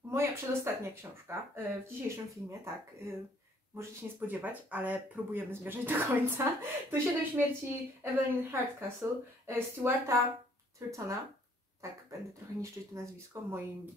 moja przedostatnia książka e, w dzisiejszym filmie, tak, e, możecie się nie spodziewać, ale próbujemy zmierzać do końca. To Siedem śmierci Evelyn Hardcastle, Stewarta Turtona. Tak, będę trochę niszczyć to nazwisko moim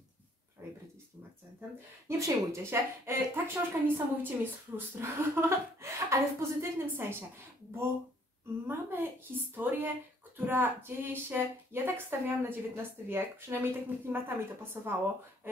prawie brytyjskim akcentem. Nie przejmujcie się. E, Ta książka niesamowicie mnie sfrustrowała, ale w pozytywnym sensie, bo mamy historię, która dzieje się, ja tak stawiałam na XIX wiek, przynajmniej takimi klimatami to pasowało, e,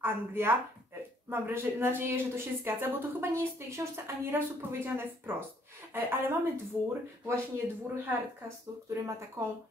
Anglia. E, Mam nadzieję, że to się zgadza, bo to chyba nie jest w tej książce ani razu powiedziane wprost. Ale mamy dwór, właśnie dwór Hardcastle, który ma taką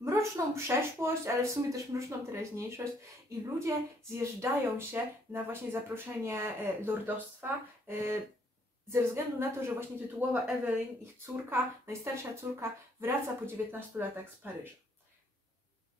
mroczną przeszłość, ale w sumie też mroczną teraźniejszość i ludzie zjeżdżają się na właśnie zaproszenie e, lordostwa e, ze względu na to, że właśnie tytułowa Evelyn, ich córka, najstarsza córka, wraca po 19 latach z Paryża.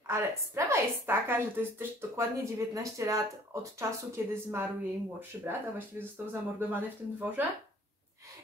Ale sprawa jest taka, że to jest też dokładnie 19 lat od czasu, kiedy zmarł jej młodszy brat, a właściwie został zamordowany w tym dworze.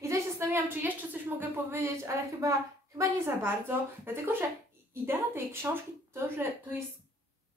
I tutaj się zastanawiałam, czy jeszcze coś mogę powiedzieć, ale chyba, chyba nie za bardzo, dlatego że idea tej książki to, że to jest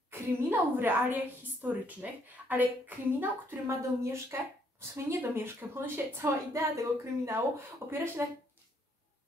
kryminał w realiach historycznych, ale kryminał, który ma domieszkę, w sumie nie domieszkę, bo on się, cała idea tego kryminału opiera się na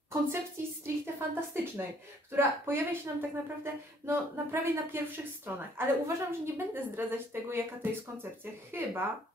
koncepcji stricte fantastycznej, która pojawia się nam tak naprawdę no, na prawie na pierwszych stronach. Ale uważam, że nie będę zdradzać tego, jaka to jest koncepcja. Chyba,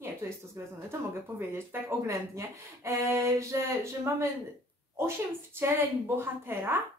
nie, tu jest to zdradzone, to mogę powiedzieć tak oględnie, e, że, że mamy osiem wcieleń bohatera,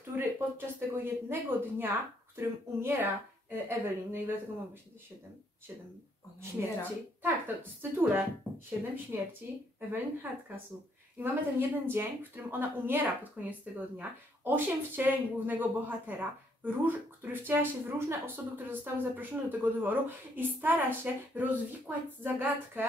który podczas tego jednego dnia, w którym umiera e, Evelyn, no i dlatego mam właśnie te siedem, siedem śmierci. Tak, to w tytule Siedem śmierci Evelyn Hardcastle. I mamy ten jeden dzień, w którym ona umiera pod koniec tego dnia. Osiem wcieleń głównego bohatera, róż, który wciela się w różne osoby, które zostały zaproszone do tego dworu i stara się rozwikłać zagadkę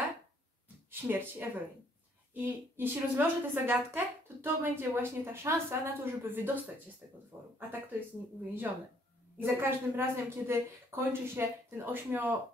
śmierci Evelyn. I jeśli rozwiąże tę zagadkę, to to będzie właśnie ta szansa na to, żeby wydostać się z tego dworu. A tak to jest uwięzione. I za każdym razem, kiedy kończy się ten ośmio,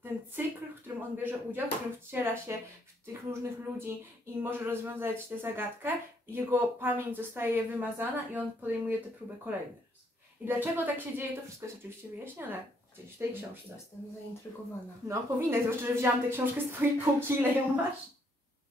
ten cykl, w którym on bierze udział, w którym wciela się w tych różnych ludzi i może rozwiązać tę zagadkę, jego pamięć zostaje wymazana i on podejmuje tę próbę kolejny raz. I dlaczego tak się dzieje, to wszystko jest oczywiście wyjaśnione gdzieś w tej książce. Jestem zaintrygowana. No, powinnaś, zwłaszcza, że wzięłam tę książkę z twojej półki, ile ją masz.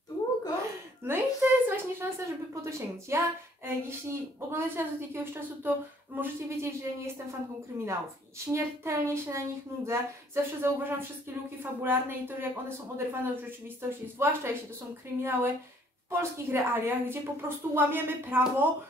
Długo. No i to jest właśnie szansa, żeby po to sięgnąć. Ja, e, jeśli oglądacie nas od jakiegoś czasu, to możecie wiedzieć, że ja nie jestem fanką kryminałów. Śmiertelnie się na nich nudzę. Zawsze zauważam wszystkie luki fabularne i to, jak one są oderwane od rzeczywistości, zwłaszcza jeśli to są kryminały w polskich realiach, gdzie po prostu łamiemy prawo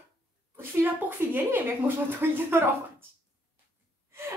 chwila po chwili. Ja nie wiem, jak można to ignorować.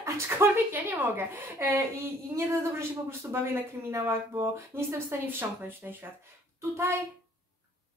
Aczkolwiek ja nie mogę. E, i, I nie dobrze się po prostu bawię na kryminałach, bo nie jestem w stanie wsiąknąć w ten świat. Tutaj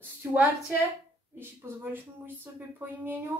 Stuarcie, jeśli pozwolisz mi mówić sobie po imieniu,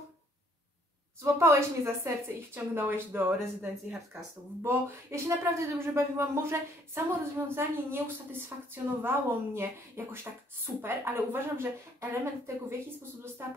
złapałeś mnie za serce i wciągnąłeś do rezydencji hardcastów, bo ja się naprawdę dobrze bawiłam. Może samo rozwiązanie nie usatysfakcjonowało mnie jakoś tak super, ale uważam, że element tego, w jaki sposób została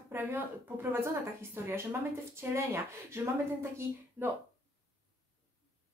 poprowadzona ta historia, że mamy te wcielenia, że mamy ten taki, no,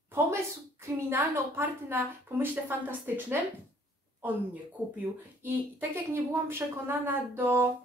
pomysł kryminalny oparty na pomyśle fantastycznym, on mnie kupił. I tak jak nie byłam przekonana do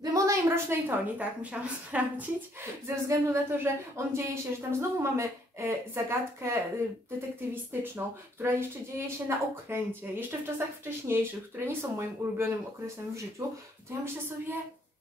Demona i Mrocznej Toni, tak, musiałam sprawdzić, ze względu na to, że on dzieje się, że tam znowu mamy e, zagadkę e, detektywistyczną, która jeszcze dzieje się na okręcie, jeszcze w czasach wcześniejszych, które nie są moim ulubionym okresem w życiu, to ja myślę sobie,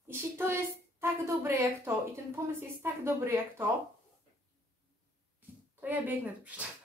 jeśli to jest tak dobre jak to i ten pomysł jest tak dobry jak to, to ja biegnę to przeczytać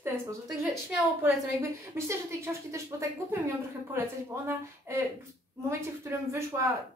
w ten sposób. Także śmiało polecam. Jakby myślę, że tej książki też, bo tak głupio mi ją trochę polecać, bo ona e, w momencie, w którym wyszła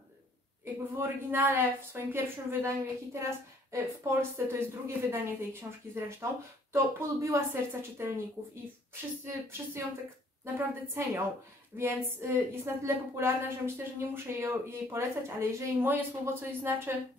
jakby w oryginale, w swoim pierwszym wydaniu, jak i teraz e, w Polsce, to jest drugie wydanie tej książki zresztą, to polubiła serca czytelników i wszyscy, wszyscy ją tak naprawdę cenią, więc e, jest na tyle popularna, że myślę, że nie muszę jej, jej polecać, ale jeżeli moje słowo coś znaczy,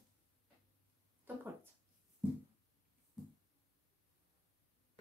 to polecam.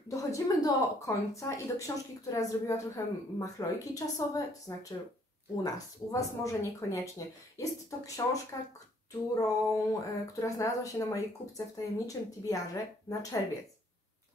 Dochodzimy do końca i do książki, która zrobiła trochę machlojki czasowe, to znaczy u nas, u Was może niekoniecznie. Jest to książka, którą, e, która znalazła się na mojej kupce w tajemniczym tibiarze na czerwiec.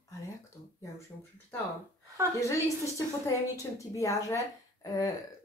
Ale jak to? Ja już ją przeczytałam. Jeżeli jesteście po tajemniczym tibiarze, e,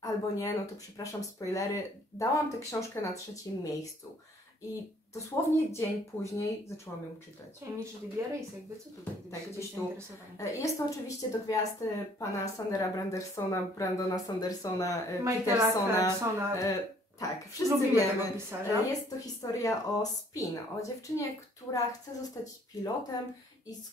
albo nie, no to przepraszam, spoilery. Dałam tę książkę na trzecim miejscu. I dosłownie dzień później zaczęłam ją czytać. Libia Race, jakby co tutaj tak, gdzieś tu. E, jest to oczywiście do gwiazd pana Sandera Brandersona, Brandona Sandersona, e, Petersona. E, tak, wszyscy Lubimy wiemy. tego pisarza. E, jest to historia o Spin, o dziewczynie, która chce zostać pilotem i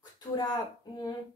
która mm,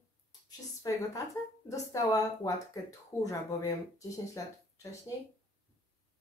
przez swojego tatę dostała łatkę tchórza, bowiem 10 lat wcześniej.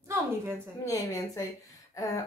No, mniej więcej. Mniej więcej e,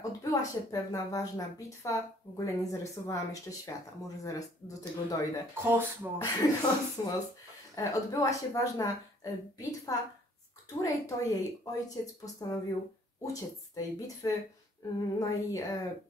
odbyła się pewna ważna bitwa. W ogóle nie zarysowałam jeszcze świata, może zaraz do tego dojdę. Kosmos. Kosmos. E, odbyła się ważna e, bitwa, w której to jej ojciec postanowił uciec z tej bitwy. Mm, No i e,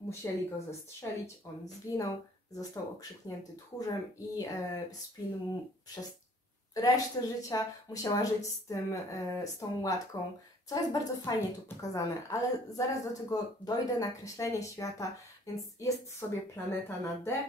musieli go zestrzelić, on zginął, został okrzyknięty tchórzem i e, Spin przez resztę życia musiała żyć z, tym, e, z tą łatką, co jest bardzo fajnie tu pokazane, ale zaraz do tego dojdę, nakreślenie świata, więc jest sobie planeta na D,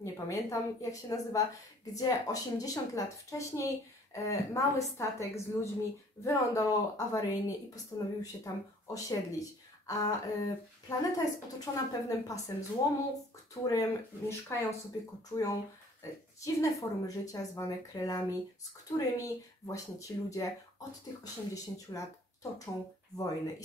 nie pamiętam jak się nazywa, gdzie 80 lat wcześniej e, mały statek z ludźmi wylądował awaryjnie i postanowił się tam osiedlić. A e, planeta jest otoczona pewnym pasem złomu, w którym mieszkają sobie, koczują e, dziwne formy życia zwane krylami, z którymi właśnie ci ludzie od tych 80 lat toczą wojny. I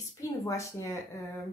Spin właśnie e,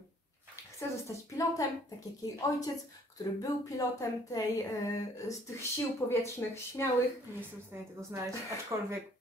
chce zostać pilotem, tak jak jej ojciec, który był pilotem tej, e, z tych sił powietrznych śmiałych Nie jestem w stanie tego znaleźć, aczkolwiek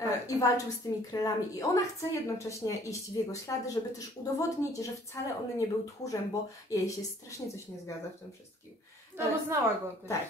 e, i walczył z tymi krylami. I ona chce jednocześnie iść w jego ślady, żeby też udowodnić, że wcale on nie był tchórzem, bo jej się strasznie coś nie zgadza w tym wszystkim. no bo znała go Tak.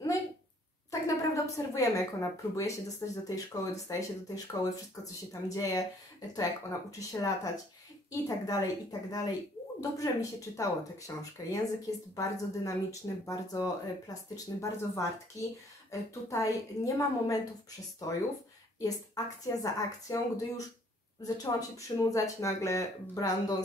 No i tak naprawdę obserwujemy, jak ona próbuje się dostać do tej szkoły, dostaje się do tej szkoły, wszystko co się tam dzieje, to jak ona uczy się latać i tak dalej, i tak dalej. Dobrze mi się czytało tę książkę. Język jest bardzo dynamiczny, bardzo e, plastyczny, bardzo wartki. E, Tutaj nie ma momentów przestojów, jest akcja za akcją. Gdy już zaczęłam się przynudzać, nagle Brandon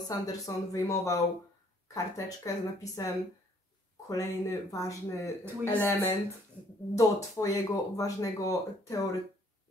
Sanderson wyjmował karteczkę z napisem kolejny ważny Twist. element do twojego ważnego teorii,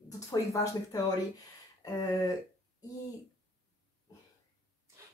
do twoich ważnych teorii. I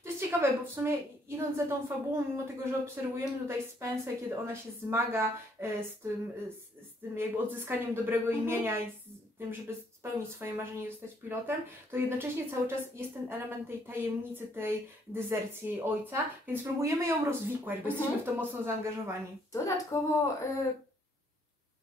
To jest ciekawe, bo w sumie idąc za tą fabułą, mimo tego, że obserwujemy tutaj Spencer, kiedy ona się zmaga e, z tym, e, z, z tym jakby odzyskaniem dobrego Mhm. imienia i z tym, żeby spełnić swoje marzenie i zostać pilotem, to jednocześnie cały czas jest ten element tej tajemnicy, tej dezercji jej ojca, więc próbujemy ją rozwikłać, bo Mhm. jesteśmy w to mocno zaangażowani. dodatkowo e,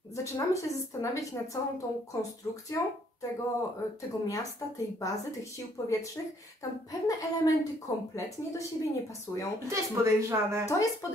zaczynamy się zastanawiać nad całą tą konstrukcją tego, e, tego miasta, tej bazy, tych sił powietrznych. Tam pewne elementy kompletnie do siebie nie pasują. I to jest podejrzane. To jest pod...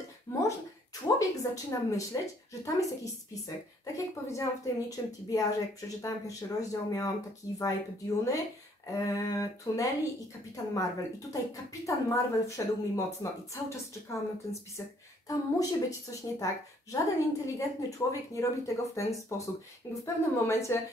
Człowiek zaczyna myśleć, że tam jest jakiś spisek. Tak jak powiedziałam w tajemniczym TBR, jak przeczytałam pierwszy rozdział, miałam taki vibe Duny, e, tuneli i Kapitan Marvel. I tutaj Kapitan Marvel wszedł mi mocno i cały czas czekałam na ten spisek. Tam musi być coś nie tak. Żaden inteligentny człowiek nie robi tego w ten sposób. Jakby w pewnym momencie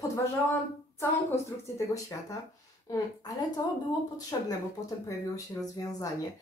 podważałam całą konstrukcję tego świata, Mm, ale to było potrzebne, bo potem pojawiło się rozwiązanie.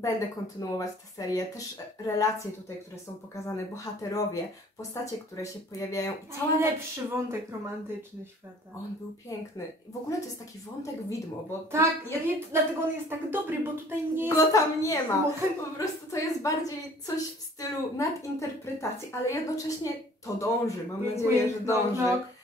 Będę kontynuować tę serię. Też relacje tutaj, które są pokazane, bohaterowie, postacie, które się pojawiają ta Najlepszy wątek romantyczny świata. on był piękny. W ogóle to jest taki wątek widmo, bo Tak, ja nie, dlatego on jest tak dobry, bo tutaj nie jest... go tam nie ma. Bo- Po prostu to jest bardziej coś w stylu nadinterpretacji, ale jednocześnie to dąży. Mam nadzieję, że dąży. knock.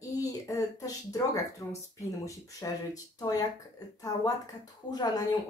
I e, też droga, którą Spin musi przeżyć, to jak ta łatka tchórza na nią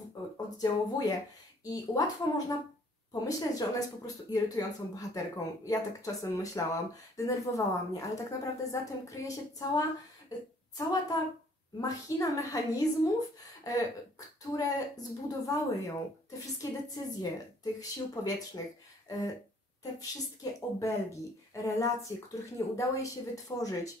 oddziałowuje i łatwo można pomyśleć, że ona jest po prostu irytującą bohaterką. Ja tak czasem myślałam, denerwowała mnie, ale tak naprawdę za tym kryje się cała, e, cała ta machina mechanizmów, e, które zbudowały ją, te wszystkie decyzje tych sił powietrznych, e, te wszystkie obelgi, relacje, których nie udało jej się wytworzyć,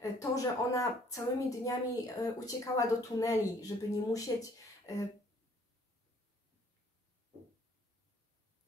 e, to, że ona całymi dniami e, uciekała do tuneli, żeby nie musieć e,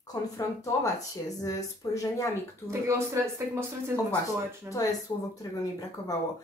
konfrontować się z spojrzeniami, które. Takiego ostre, z takim O ostracyzmem właśnie, społecznym. To jest słowo, którego mi brakowało.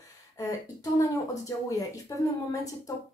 I to na nią oddziałuje, i w pewnym momencie to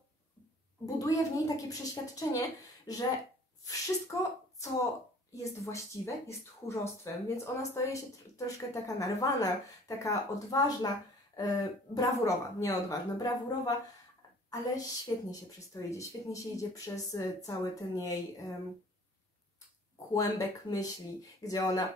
buduje w niej takie przeświadczenie, że wszystko, co jest właściwe, jest tchórzostwem, więc ona staje się tr- troszkę taka narwana, taka odważna, e, brawurowa, nie odważna, brawurowa, ale świetnie się przez to idzie, świetnie się idzie przez e, cały ten jej kłębek myśli, gdzie ona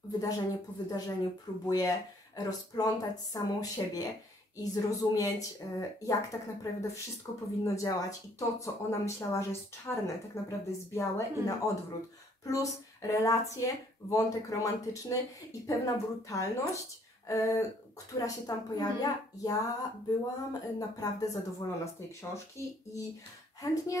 wydarzenie po wydarzeniu próbuje rozplątać samą siebie i zrozumieć, e, jak tak naprawdę wszystko powinno działać i to, co ona myślała, że jest czarne, tak naprawdę jest białe i Mm. na odwrót. Plus relacje, wątek romantyczny i pewna brutalność, e, która się tam pojawia. Mm. Ja byłam e, naprawdę zadowolona z tej książki i chętnie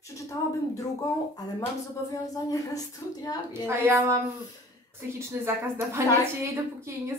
przeczytałabym drugą, ale mam zobowiązania na studia, więc... A ja mam psychiczny zakaz dawania Tak. ci jej, dopóki jej nie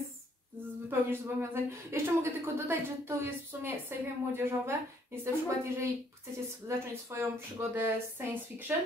wypełnisz zobowiązań. Jeszcze mogę tylko dodać, że to jest w sumie sci-fi młodzieżowe, więc na Mhm. przykład jeżeli chcecie zacząć swoją przygodę z science fiction,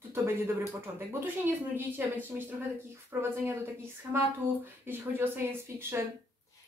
to to będzie dobry początek, bo tu się nie znudzicie, będziecie mieć trochę takich wprowadzenia do takich schematów, jeśli chodzi o science fiction.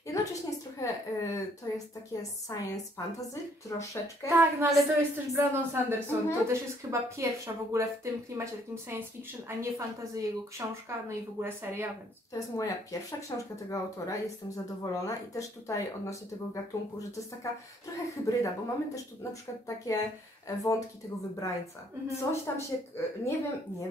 Jednocześnie jest trochę, y, to jest takie science fantasy, troszeczkę. Tak, no ale to jest też Brandon Sanderson. Mhm. To też jest chyba pierwsza w ogóle w tym klimacie takim science fiction, a nie fantasy jego książka, no i w ogóle seria, więc. To jest moja pierwsza książka tego autora, jestem zadowolona i też tutaj odnośnie tego gatunku, że to jest taka trochę hybryda, bo mamy też tu na przykład takie e, wątki tego wybrańca. Mhm. Coś tam się, e, nie wiem, nie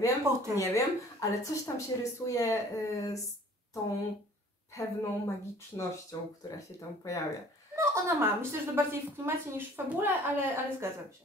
wiem, Potem. nie wiem, ale coś tam się rysuje e, z tą pewną magicznością, która się tam pojawia. No ona ma. Myślę, że to bardziej w klimacie niż w fabule, ale, ale zgadzam się.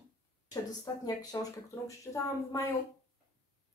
Przedostatnia książka, którą przeczytałam w maju,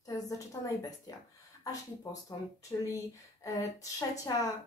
to jest Zaczytana i Bestia. Ashley Poston, czyli e, trzecia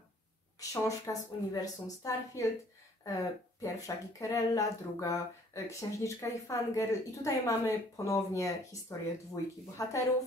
książka z uniwersum Starfield. E, pierwsza Gikerella, druga e, Księżniczka i Fangirl. I tutaj mamy ponownie historię dwójki bohaterów,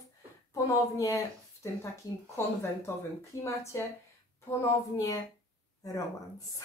ponownie w tym takim konwentowym klimacie, ponownie romans.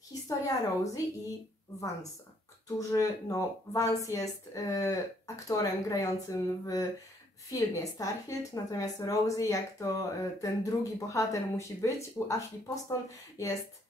Historia Rosie i Vansa, którzy, no, Vance jest e, aktorem grającym w filmie Starfield, natomiast Rosie, jak to e, ten drugi bohater musi być, u Ashley Poston jest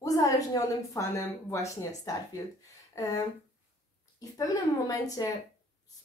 uzależnionym fanem właśnie Starfield. E, I w pewnym momencie,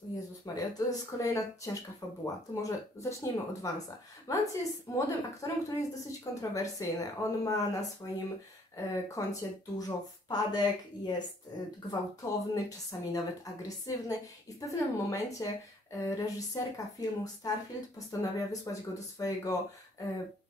Jezus Maria, to jest kolejna ciężka fabuła, to może zacznijmy od Vansa. Vance jest młodym aktorem, który jest dosyć kontrowersyjny. On ma na swoim e, koncie dużo wpadek, jest e, gwałtowny, czasami nawet agresywny i w pewnym momencie e, reżyserka filmu Starfield postanawia wysłać go do swojego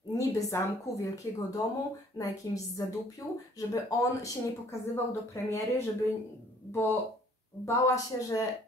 niby zamku, wielkiego domu na jakimś zadupiu, żeby on się nie pokazywał do premiery, żeby, bo bała się, że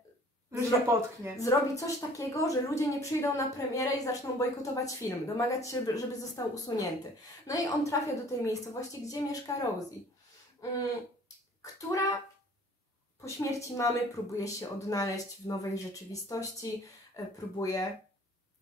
Że potknie. zrobi coś takiego, że ludzie nie przyjdą na premierę i zaczną bojkotować film, domagać się, żeby- żeby został usunięty. No i on trafia do tej miejscowości, gdzie mieszka Rosie, mm, która po śmierci mamy próbuje się odnaleźć w nowej rzeczywistości, e, próbuje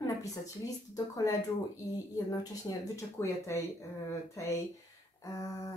napisać list do koledżu i jednocześnie wyczekuje tej, e, tej,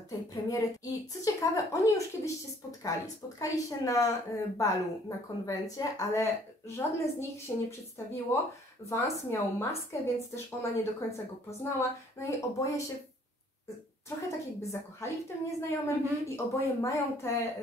tej premiery. I co ciekawe, oni już kiedyś się spotkali. Spotkali się na e, balu na konwencie, ale żadne z nich się nie przedstawiło. Vance miał maskę, więc też ona nie do końca go poznała. No i oboje się e, trochę tak jakby zakochali w tym nieznajomym Mhm. i oboje mają te,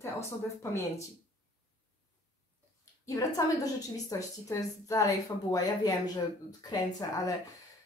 te osoby w pamięci. I wracamy do rzeczywistości. To jest dalej fabuła. Ja wiem, że kręcę, ale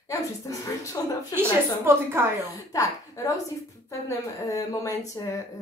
ja już jestem zmęczona, I się spotykają. Tak, Rosie w pewnym y, momencie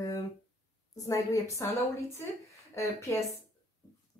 y, znajduje psa na ulicy. Y, pies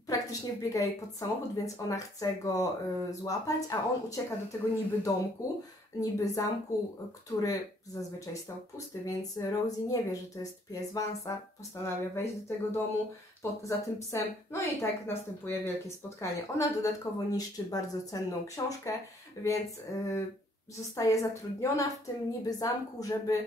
praktycznie wbiega jej pod samochód, więc ona chce go złapać, a on ucieka do tego niby domku, niby zamku, który zazwyczaj stał pusty, więc Rosie nie wie, że to jest pies Vansa, postanawia wejść do tego domu pod, za tym psem, no i tak następuje wielkie spotkanie. Ona dodatkowo niszczy bardzo cenną książkę, więc y, zostaje zatrudniona w tym niby zamku, żeby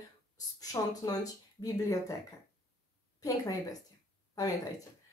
sprzątnąć bibliotekę. Piękna i bestia. Pamiętajcie.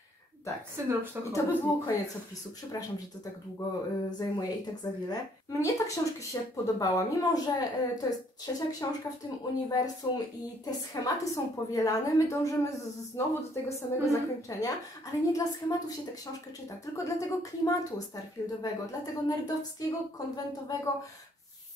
Tak. Syndrom I to by było koniec opisu. Przepraszam, że to tak długo y, zajmuje i tak za wiele. Mnie ta książka się podobała, mimo że y, to jest trzecia książka w tym uniwersum i te schematy są powielane. My dążymy z, znowu do tego samego Mhm. zakończenia, ale nie dla schematów się tę książkę czyta, tylko dla tego klimatu starfieldowego, dla tego nerdowskiego, konwentowego,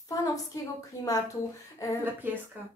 fanowskiego klimatu. Dla pieska.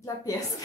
dla pieska.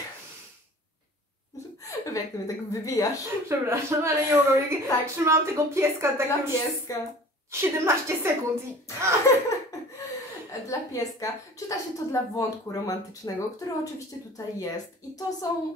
Jak ty mnie tak wybijasz. Przepraszam, ale nie mogłam. Tak, trzymałam tego pieska tak Dla już pieska. 17 sekund i... Dla pieska. Czyta się to dla wątku romantycznego, który oczywiście tutaj jest. I to są,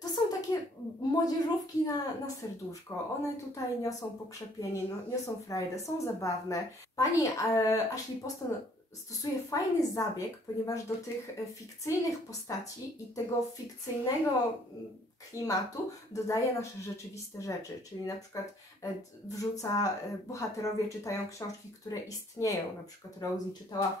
to są takie młodzieżówki na, na serduszko. One tutaj niosą pokrzepienie, no, niosą frajdę, są zabawne. Pani e, Ashley Poston stosuje fajny zabieg, ponieważ do tych e, fikcyjnych postaci i tego fikcyjnego mm, klimatu dodaje nasze rzeczywiste rzeczy, czyli na przykład e, wrzuca, e, bohaterowie czytają książki, które istnieją, na przykład Rosie czytała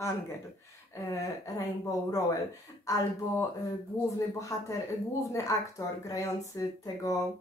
Hunger, e, Rainbow Rowell, albo główny bohater, główny aktor grający tego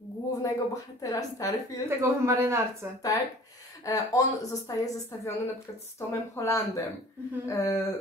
głównego bohatera Starfield, Tego w marynarce. tak? E, On zostaje zestawiony na przykład z Tomem Hollandem, Mhm. e,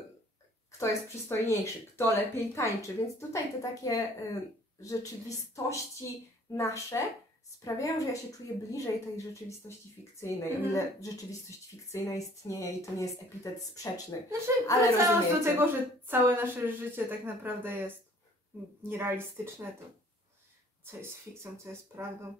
kto jest przystojniejszy, kto lepiej tańczy. Więc tutaj te takie e, rzeczywistości nasze sprawiają, że ja się czuję bliżej tej rzeczywistości fikcyjnej, Mhm. o ile rzeczywistość fikcyjna istnieje i to nie jest epitet sprzeczny. Znaczy, Ale wracając do tego, że całe nasze życie tak naprawdę jest nierealistyczne, to co jest fikcją, co jest prawdą.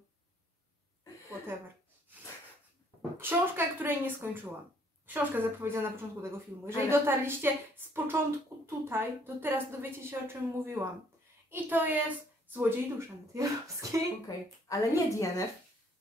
Whatever. Książka, której nie skończyłam. Książka zapowiedziana na początku tego filmu. Jeżeli Ale- dotarliście z początku tutaj, to teraz dowiecie się o czym mówiłam. I to jest Złodziej duszy Antyjowskiej. Okej, ale nie DNF.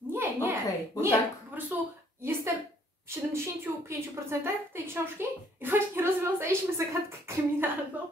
Nie, nie. Bo nie, tak- po prostu jestem w 75% tej książki i właśnie rozwiązaliśmy zagadkę kryminalną.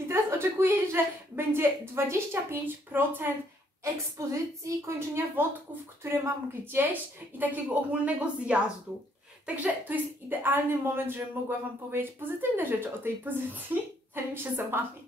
I teraz oczekuję, że będzie 25% ekspozycji, kończenia wątków, które mam gdzieś i takiego ogólnego zjazdu. Także to jest idealny moment, żebym mogła Wam powiedzieć pozytywne rzeczy o tej pozycji, zanim się załamie.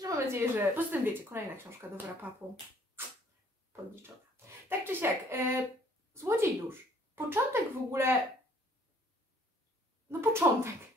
Że mam nadzieję, że poza wiecie, kolejna książka do wrap-upu podliczona. Tak czy siak, e, Złodziej dusz. Początek w ogóle. No, początek.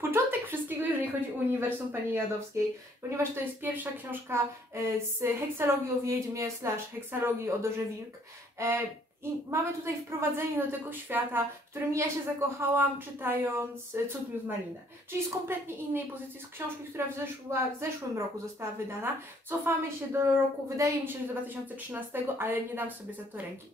Początek wszystkiego, jeżeli chodzi o uniwersum pani Jadowskiej, ponieważ to jest pierwsza książka e, z heksalogii o wiedźmie slash heksalogii o Dorze Wilk. E, I mamy tutaj wprowadzenie do tego świata, w którym ja się zakochałam czytając e, Cud Miód Malinę. Czyli z kompletnie innej pozycji, z książki, która w, zeszła, w zeszłym roku została wydana. Cofamy się do roku, wydaje mi się, że 2013, ale nie dam sobie za to ręki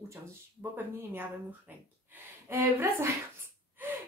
uciąć, bo pewnie nie miałem już ręki. E, wracając.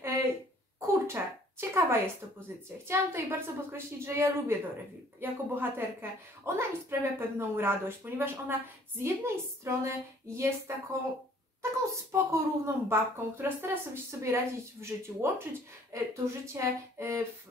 E, kurczę, ciekawa jest to pozycja. Chciałam tutaj bardzo podkreślić, że ja lubię Dorę Wilk jako bohaterkę. Ona mi sprawia pewną radość, ponieważ ona z jednej strony jest taką taką spoko, równą babką, która stara sobie sobie radzić w życiu, łączyć e, to życie e, w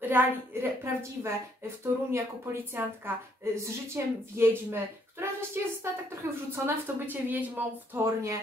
reali, re, prawdziwe w Toruniu jako policjantka e, z życiem wiedźmy, która właściwie została tak trochę wrzucona w to bycie wiedźmą w Tornie.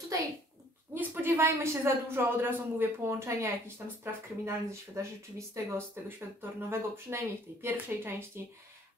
Tutaj nie spodziewajmy się za dużo, od razu mówię, połączenia jakichś tam spraw kryminalnych ze świata rzeczywistego, z tego świata tornowego, przynajmniej w tej pierwszej części.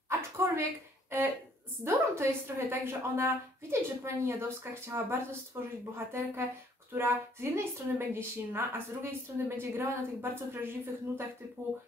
Aczkolwiek e, z Dorą to jest trochę tak, że ona, widać, że pani Jadowska chciała bardzo stworzyć bohaterkę, która z jednej strony będzie silna, a z drugiej strony będzie grała na tych bardzo wrażliwych nutach typu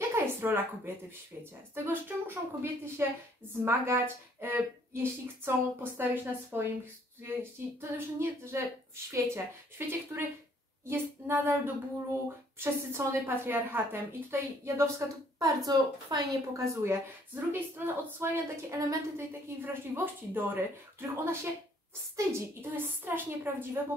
jaka jest rola kobiety w świecie, z tego z czym muszą kobiety się zmagać, e, jeśli chcą postawić na swoim, jeśli, to już nie, że w świecie, w świecie, który jest nadal do bólu przesycony patriarchatem. I tutaj Jadowska to bardzo fajnie pokazuje. Z drugiej strony odsłania takie elementy tej takiej wrażliwości Dory, których ona się wstydzi. I to jest strasznie prawdziwe, bo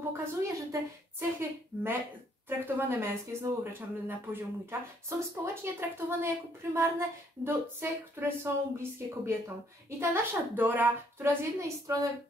pokazuje, że te cechy traktowane męskie, znowu wracamy na poziom Witcha, są społecznie traktowane jako prymarne do cech, które są bliskie kobietom. I ta nasza Dora, która z jednej strony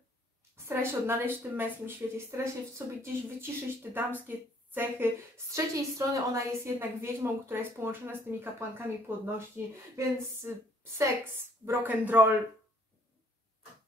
stara się odnaleźć w tym męskim świecie, stara się w sobie gdzieś wyciszyć te damskie cechy. Z trzeciej strony ona jest jednak wiedźmą, która jest połączona z tymi kapłankami płodności, więc seks, rock and roll,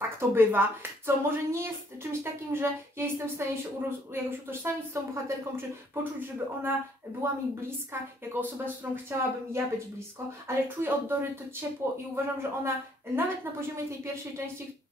tak to bywa. Co może nie jest czymś takim, że ja jestem w stanie się jakoś utożsamić z tą bohaterką, czy poczuć, żeby ona była mi bliska, jako osoba, z którą chciałabym ja być blisko, ale czuję od Dory to ciepło i uważam, że ona nawet na poziomie tej pierwszej części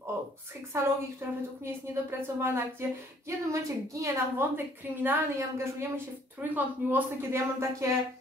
o, z heksalogii, która według mnie jest niedopracowana, gdzie w jednym momencie ginie nam wątek kryminalny i angażujemy się w trójkąt miłosny, kiedy ja mam takie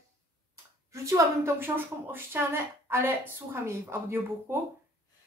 rzuciłabym tą książką o ścianę, ale słucham jej w audiobooku,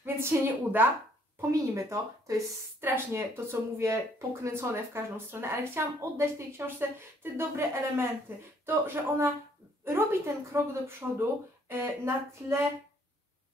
więc się nie uda. Pominijmy to, to jest strasznie to, co mówię, pokręcone w każdą stronę, ale chciałam oddać tej książce te dobre elementy. To, że ona robi ten krok do przodu e, na tle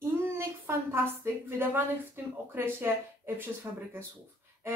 innych fantastyk wydawanych w tym okresie e, przez Fabrykę Słów. E,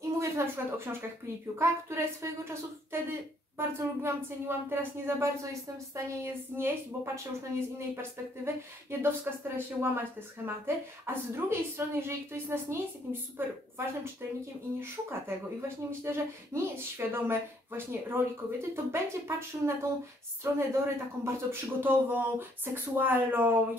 I mówię tu na przykład o książkach Pilipiuka, które swojego czasu wtedy bardzo lubiłam, ceniłam, teraz nie za bardzo jestem w stanie je znieść, bo patrzę już na nie z innej perspektywy. Jedowska stara się łamać te schematy, a z drugiej strony, jeżeli ktoś z nas nie jest jakimś super ważnym czytelnikiem i nie szuka tego i właśnie myślę, że nie jest świadomy właśnie roli kobiety, to będzie patrzył na tą stronę Dory taką bardzo przygotową, seksualną i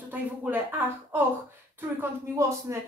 tutaj w ogóle ach, och, trójkąt miłosny,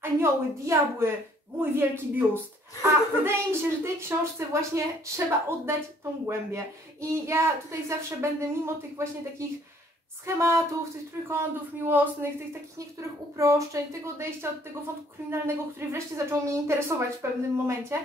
anioły, diabły, mój wielki biust. A wydaje mi się, że tej książce właśnie trzeba oddać tą głębię. I ja tutaj zawsze będę, mimo tych właśnie takich schematów, tych trójkątów miłosnych, tych takich niektórych uproszczeń, tego odejścia od tego wątku kryminalnego, który wreszcie zaczął mnie interesować w pewnym momencie,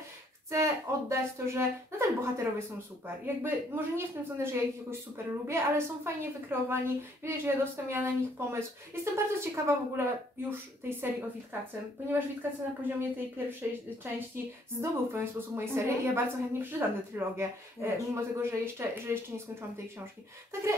chcę oddać to, że nadal bohaterowie są super. Jakby, może nie w tym sensie, że ja ich jakoś super lubię, ale są fajnie wykreowani. Widać, że Jadowska miała na nich pomysł. Jestem bardzo ciekawa w ogóle już tej serii o Witkacym, ponieważ Witkacy na poziomie tej pierwszej części zdobył w pewien sposób moją serię Mhm. i ja bardzo chętnie przeczytam tę trylogię, e, mimo tego, że jeszcze, że jeszcze nie skończyłam tej książki. Także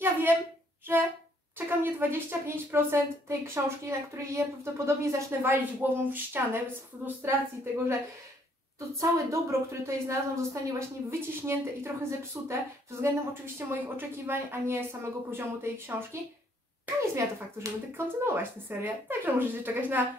ja wiem, że czeka mnie 25% tej książki, na której ja prawdopodobnie zacznę walić głową w ścianę z frustracji tego, że to całe dobro, które tutaj znalazłam, zostanie właśnie wyciśnięte i trochę zepsute względem oczywiście moich oczekiwań, a nie samego poziomu tej książki. To nie zmienia to faktu, że będę kontynuować tę serię. Także możecie czekać na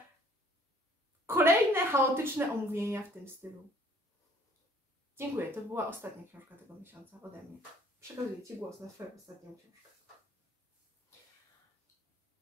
kolejne chaotyczne omówienia w tym stylu. Dziękuję. To była ostatnia książka tego miesiąca ode mnie. Przekazuję Ci głos na swoją ostatnią książkę.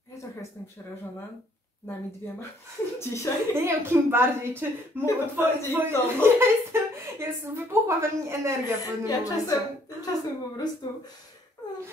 Ja trochę jestem przerażona nami dwiema dzisiaj. Ja nie wiem, kim bardziej, czy mu, Chyba bardziej twoje- tobą. Ja jestem, jest, wybuchła we mnie energia w pewnym Ja momencie. czasem, czasem po prostu e,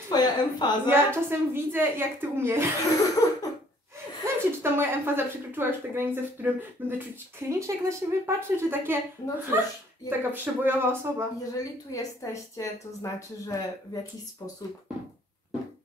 twoja emfaza. Ja czasem widzę, jak ty umierasz. Zastanawiam się, czy ta moja emfaza przekroczyła już tę granicę, w którym będę czuć cringe, jak na siebie patrzę, czy takie No cóż, je- taka przebojowa osoba. jeżeli tu jesteście, to znaczy, że w jakiś sposób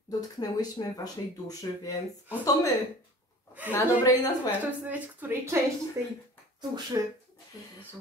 dotknęłyśmy waszej duszy, więc oto my. Na dobre i na złe. Chcę zastanawiać, której części tej duszy.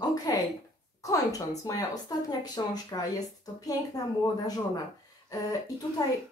Okej, kończąc, moja ostatnia książka jest to Piękna Młoda Żona. E, I tutaj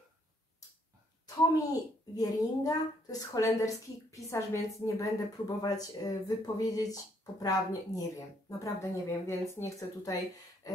Tommy Wieringa, to jest holenderski pisarz, więc nie będę próbować e, wypowiedzieć poprawnie. Nie wiem, naprawdę nie wiem, więc nie chcę tutaj e,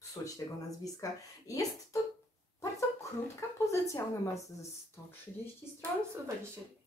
psuć tego nazwiska. Jest to bardzo krótka pozycja, ona ma z- z 130 stron. 129.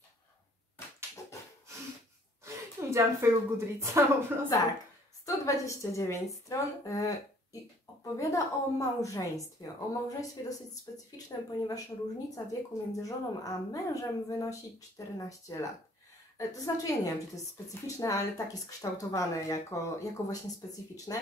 Widziałam twojego Goodreadsa po prostu. Tak, 129 stron y, i opowiada o małżeństwie. O małżeństwie dosyć specyficznym, ponieważ różnica wieku między żoną a mężem wynosi 14 lat. E, To znaczy, ja nie wiem, czy to jest specyficzne, ale tak jest kształtowane jako, jako właśnie specyficzne.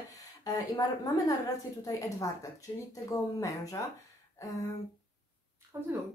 E, I ma, mamy narrację tutaj Edwarda, czyli tego męża. E, Kontynuuj.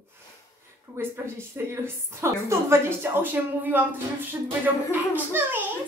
Próbuję sprawdzić tę ilość stron. 128 mówiłam, ktoś by przyszedł powiedział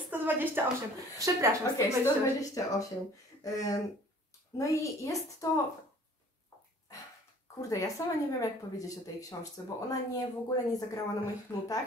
128. Przepraszam, Okej, 128. 128. Ym, No i jest to. Kurde, ja sama nie wiem, jak powiedzieć o tej książce, bo ona nie w ogóle nie zagrała na moich nutach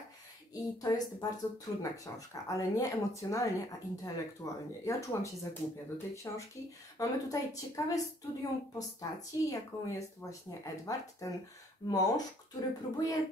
i to jest bardzo trudna książka, ale nie emocjonalnie, a intelektualnie. Ja czułam się za głupia do tej książki. Mamy tutaj ciekawe studium postaci, jaką jest właśnie Edward, ten mąż, który próbuje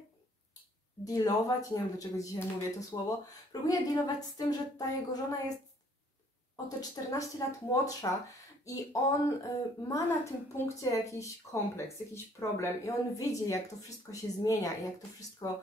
dealować, nie wiem dlaczego dzisiaj mówię to słowo, próbuje dealować z tym, że ta jego żona jest o te 14 lat młodsza i on y, ma na tym punkcie jakiś kompleks, jakiś problem i on widzi, jak to wszystko się zmienia i jak to wszystko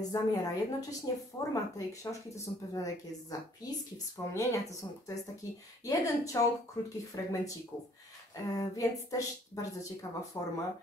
zamiera. Jednocześnie forma tej książki to są pewne takie zapiski, wspomnienia, to, są, to jest taki jeden ciąg krótkich fragmencików, y, więc też bardzo ciekawa forma.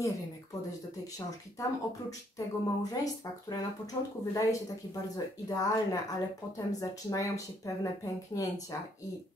Nie wiem, jak podejść do tej książki. Tam oprócz tego małżeństwa, które na początku wydaje się takie bardzo idealne, ale potem zaczynają się pewne pęknięcia i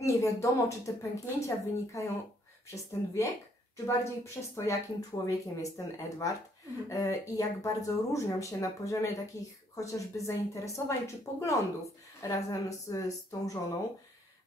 nie wiadomo, czy te pęknięcia wynikają przez ten wiek, czy bardziej przez to, jakim człowiekiem jest ten Edward Mhm. e, i jak bardzo różnią się na poziomie takich chociażby zainteresowań czy poglądów razem z, z tą żoną.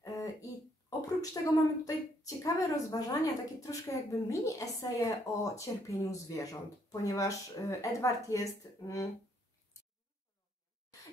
E, I oprócz tego mamy tutaj ciekawe rozważania, takie troszkę jakby mini eseje o cierpieniu zwierząt, ponieważ e, Edward jest. Mm,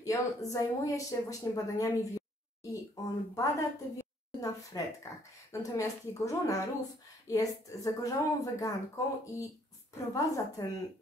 I on zajmuje się właśnie badaniami zwierząt i on bada te zwierzęta na fredkach. Natomiast jego żona, Ruf, jest zagorzałą weganką i wprowadza ten,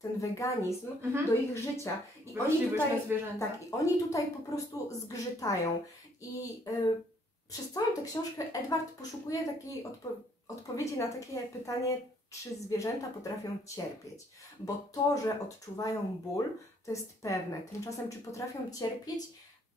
ten weganizm Mhm. do ich życia. I oni tutaj, tak, i oni tutaj po prostu zgrzytają. I y, przez całą tę książkę Edward poszukuje takiej odpo- odpowiedzi na takie pytanie, czy zwierzęta potrafią cierpieć. Bo to, że odczuwają ból, to jest pewne. Tymczasem, czy potrafią cierpieć,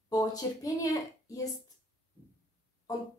bo cierpienie jest. On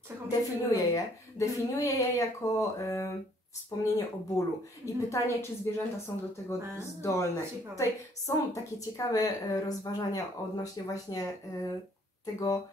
Cechą definiuje je, definiuje je jako em, wspomnienie o bólu. I Mhm. pytanie, czy zwierzęta są do tego A, zdolne. I tutaj są takie ciekawe e, rozważania odnośnie właśnie e, tego,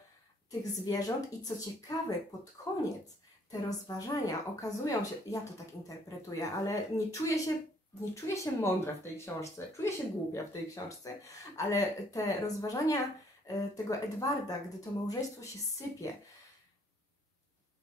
tych zwierząt. I co ciekawe, pod koniec te rozważania okazują się, ja to tak interpretuję, ale nie czuję się nie czuję się mądra w tej książce, czuję się głupia w tej książce, ale te rozważania e, tego Edwarda, gdy to małżeństwo się sypie,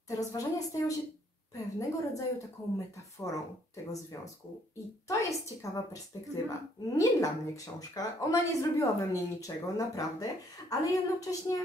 te rozważania stają się pewnego rodzaju taką metaforą tego związku. I to jest ciekawa perspektywa. Nie dla mnie książka, ona nie zrobiła we mnie niczego, naprawdę, ale jednocześnie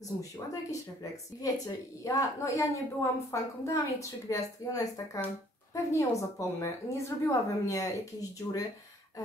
zmusiła do jakiejś refleksji. Wiecie, ja, no, ja nie byłam fanką, dałam jej trzy gwiazdki, ona jest taka, pewnie ją zapomnę, nie zrobiła we mnie jakiejś dziury, e,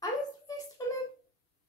ale z drugiej strony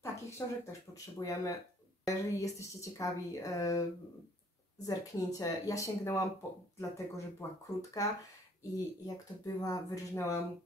takich książek też potrzebujemy. Jeżeli jesteście ciekawi, e, zerknijcie. Ja sięgnęłam po, dlatego, że była krótka i jak to bywa, wyrżnęłam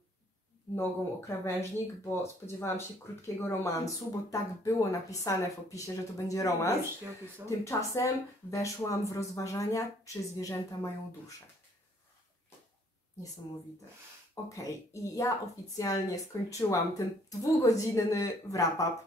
nogą o krawężnik, bo spodziewałam się krótkiego romansu, bo tak było napisane w opisie, że to będzie romans. Tymczasem weszłam w rozważania, czy zwierzęta mają duszę. Niesamowite. Okej, i ja oficjalnie skończyłam ten dwugodzinny wrap-up.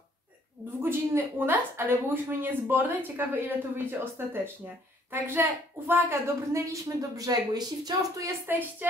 dwugodzinny u nas, ale byłyśmy niezborne. Ciekawe, ile to wyjdzie ostatecznie. Także uwaga, dobrnęliśmy do brzegu. Jeśli wciąż tu jesteście,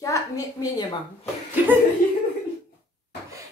Ja, mnie, mnie nie ma.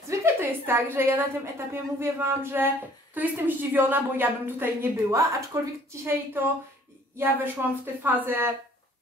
zwykle to jest tak, że ja na tym etapie mówię Wam, że to jestem zdziwiona, bo ja bym tutaj nie była, aczkolwiek dzisiaj to ja weszłam w tę fazę,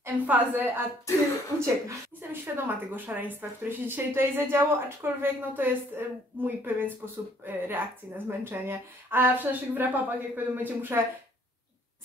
emfazę, a Ty uciekasz. Jestem świadoma tego szaleństwa, które się dzisiaj tutaj zadziało, aczkolwiek no to jest mój pewien sposób e, reakcji na zmęczenie. A w naszych wrap-upach jak w pewnym momencie muszę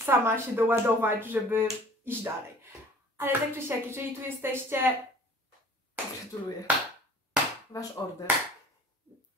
sama się doładować, żeby iść dalej. Ale tak czy siak, jeżeli tu jesteście, gratuluję. Wasz order.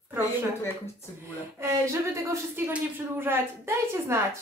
Proszę. Tu jakąś cebulę. E, żeby tego wszystkiego nie przedłużać, dajcie znać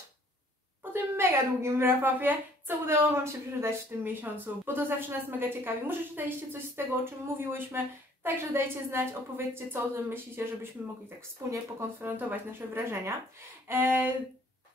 po tym mega długim wrap-upie, co udało Wam się przeczytać w tym miesiącu, bo to zawsze nas mega ciekawi. Może czytaliście coś z tego, o czym mówiłyśmy, także dajcie znać, opowiedzcie, co o tym myślicie, żebyśmy mogli tak wspólnie pokonfrontować nasze wrażenia. E,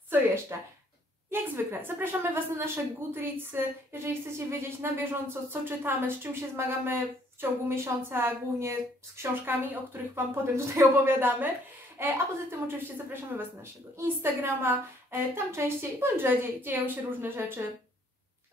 co jeszcze? Jak zwykle, zapraszamy Was na nasze Goodreadsy, jeżeli chcecie wiedzieć na bieżąco, co czytamy, z czym się zmagamy w ciągu miesiąca, głównie z książkami, o których Wam potem tutaj opowiadamy. E, A poza tym oczywiście zapraszamy Was na naszego Instagrama, e, tam częściej bądź rzadziej dzieją się różne rzeczy.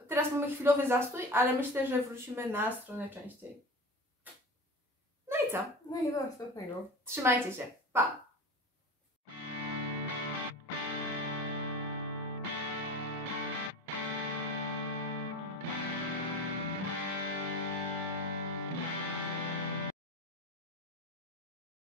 Teraz mamy chwilowy zastój, ale myślę, że wrócimy na stronę częściej. No i co? No i do następnego. Trzymajcie się. Pa!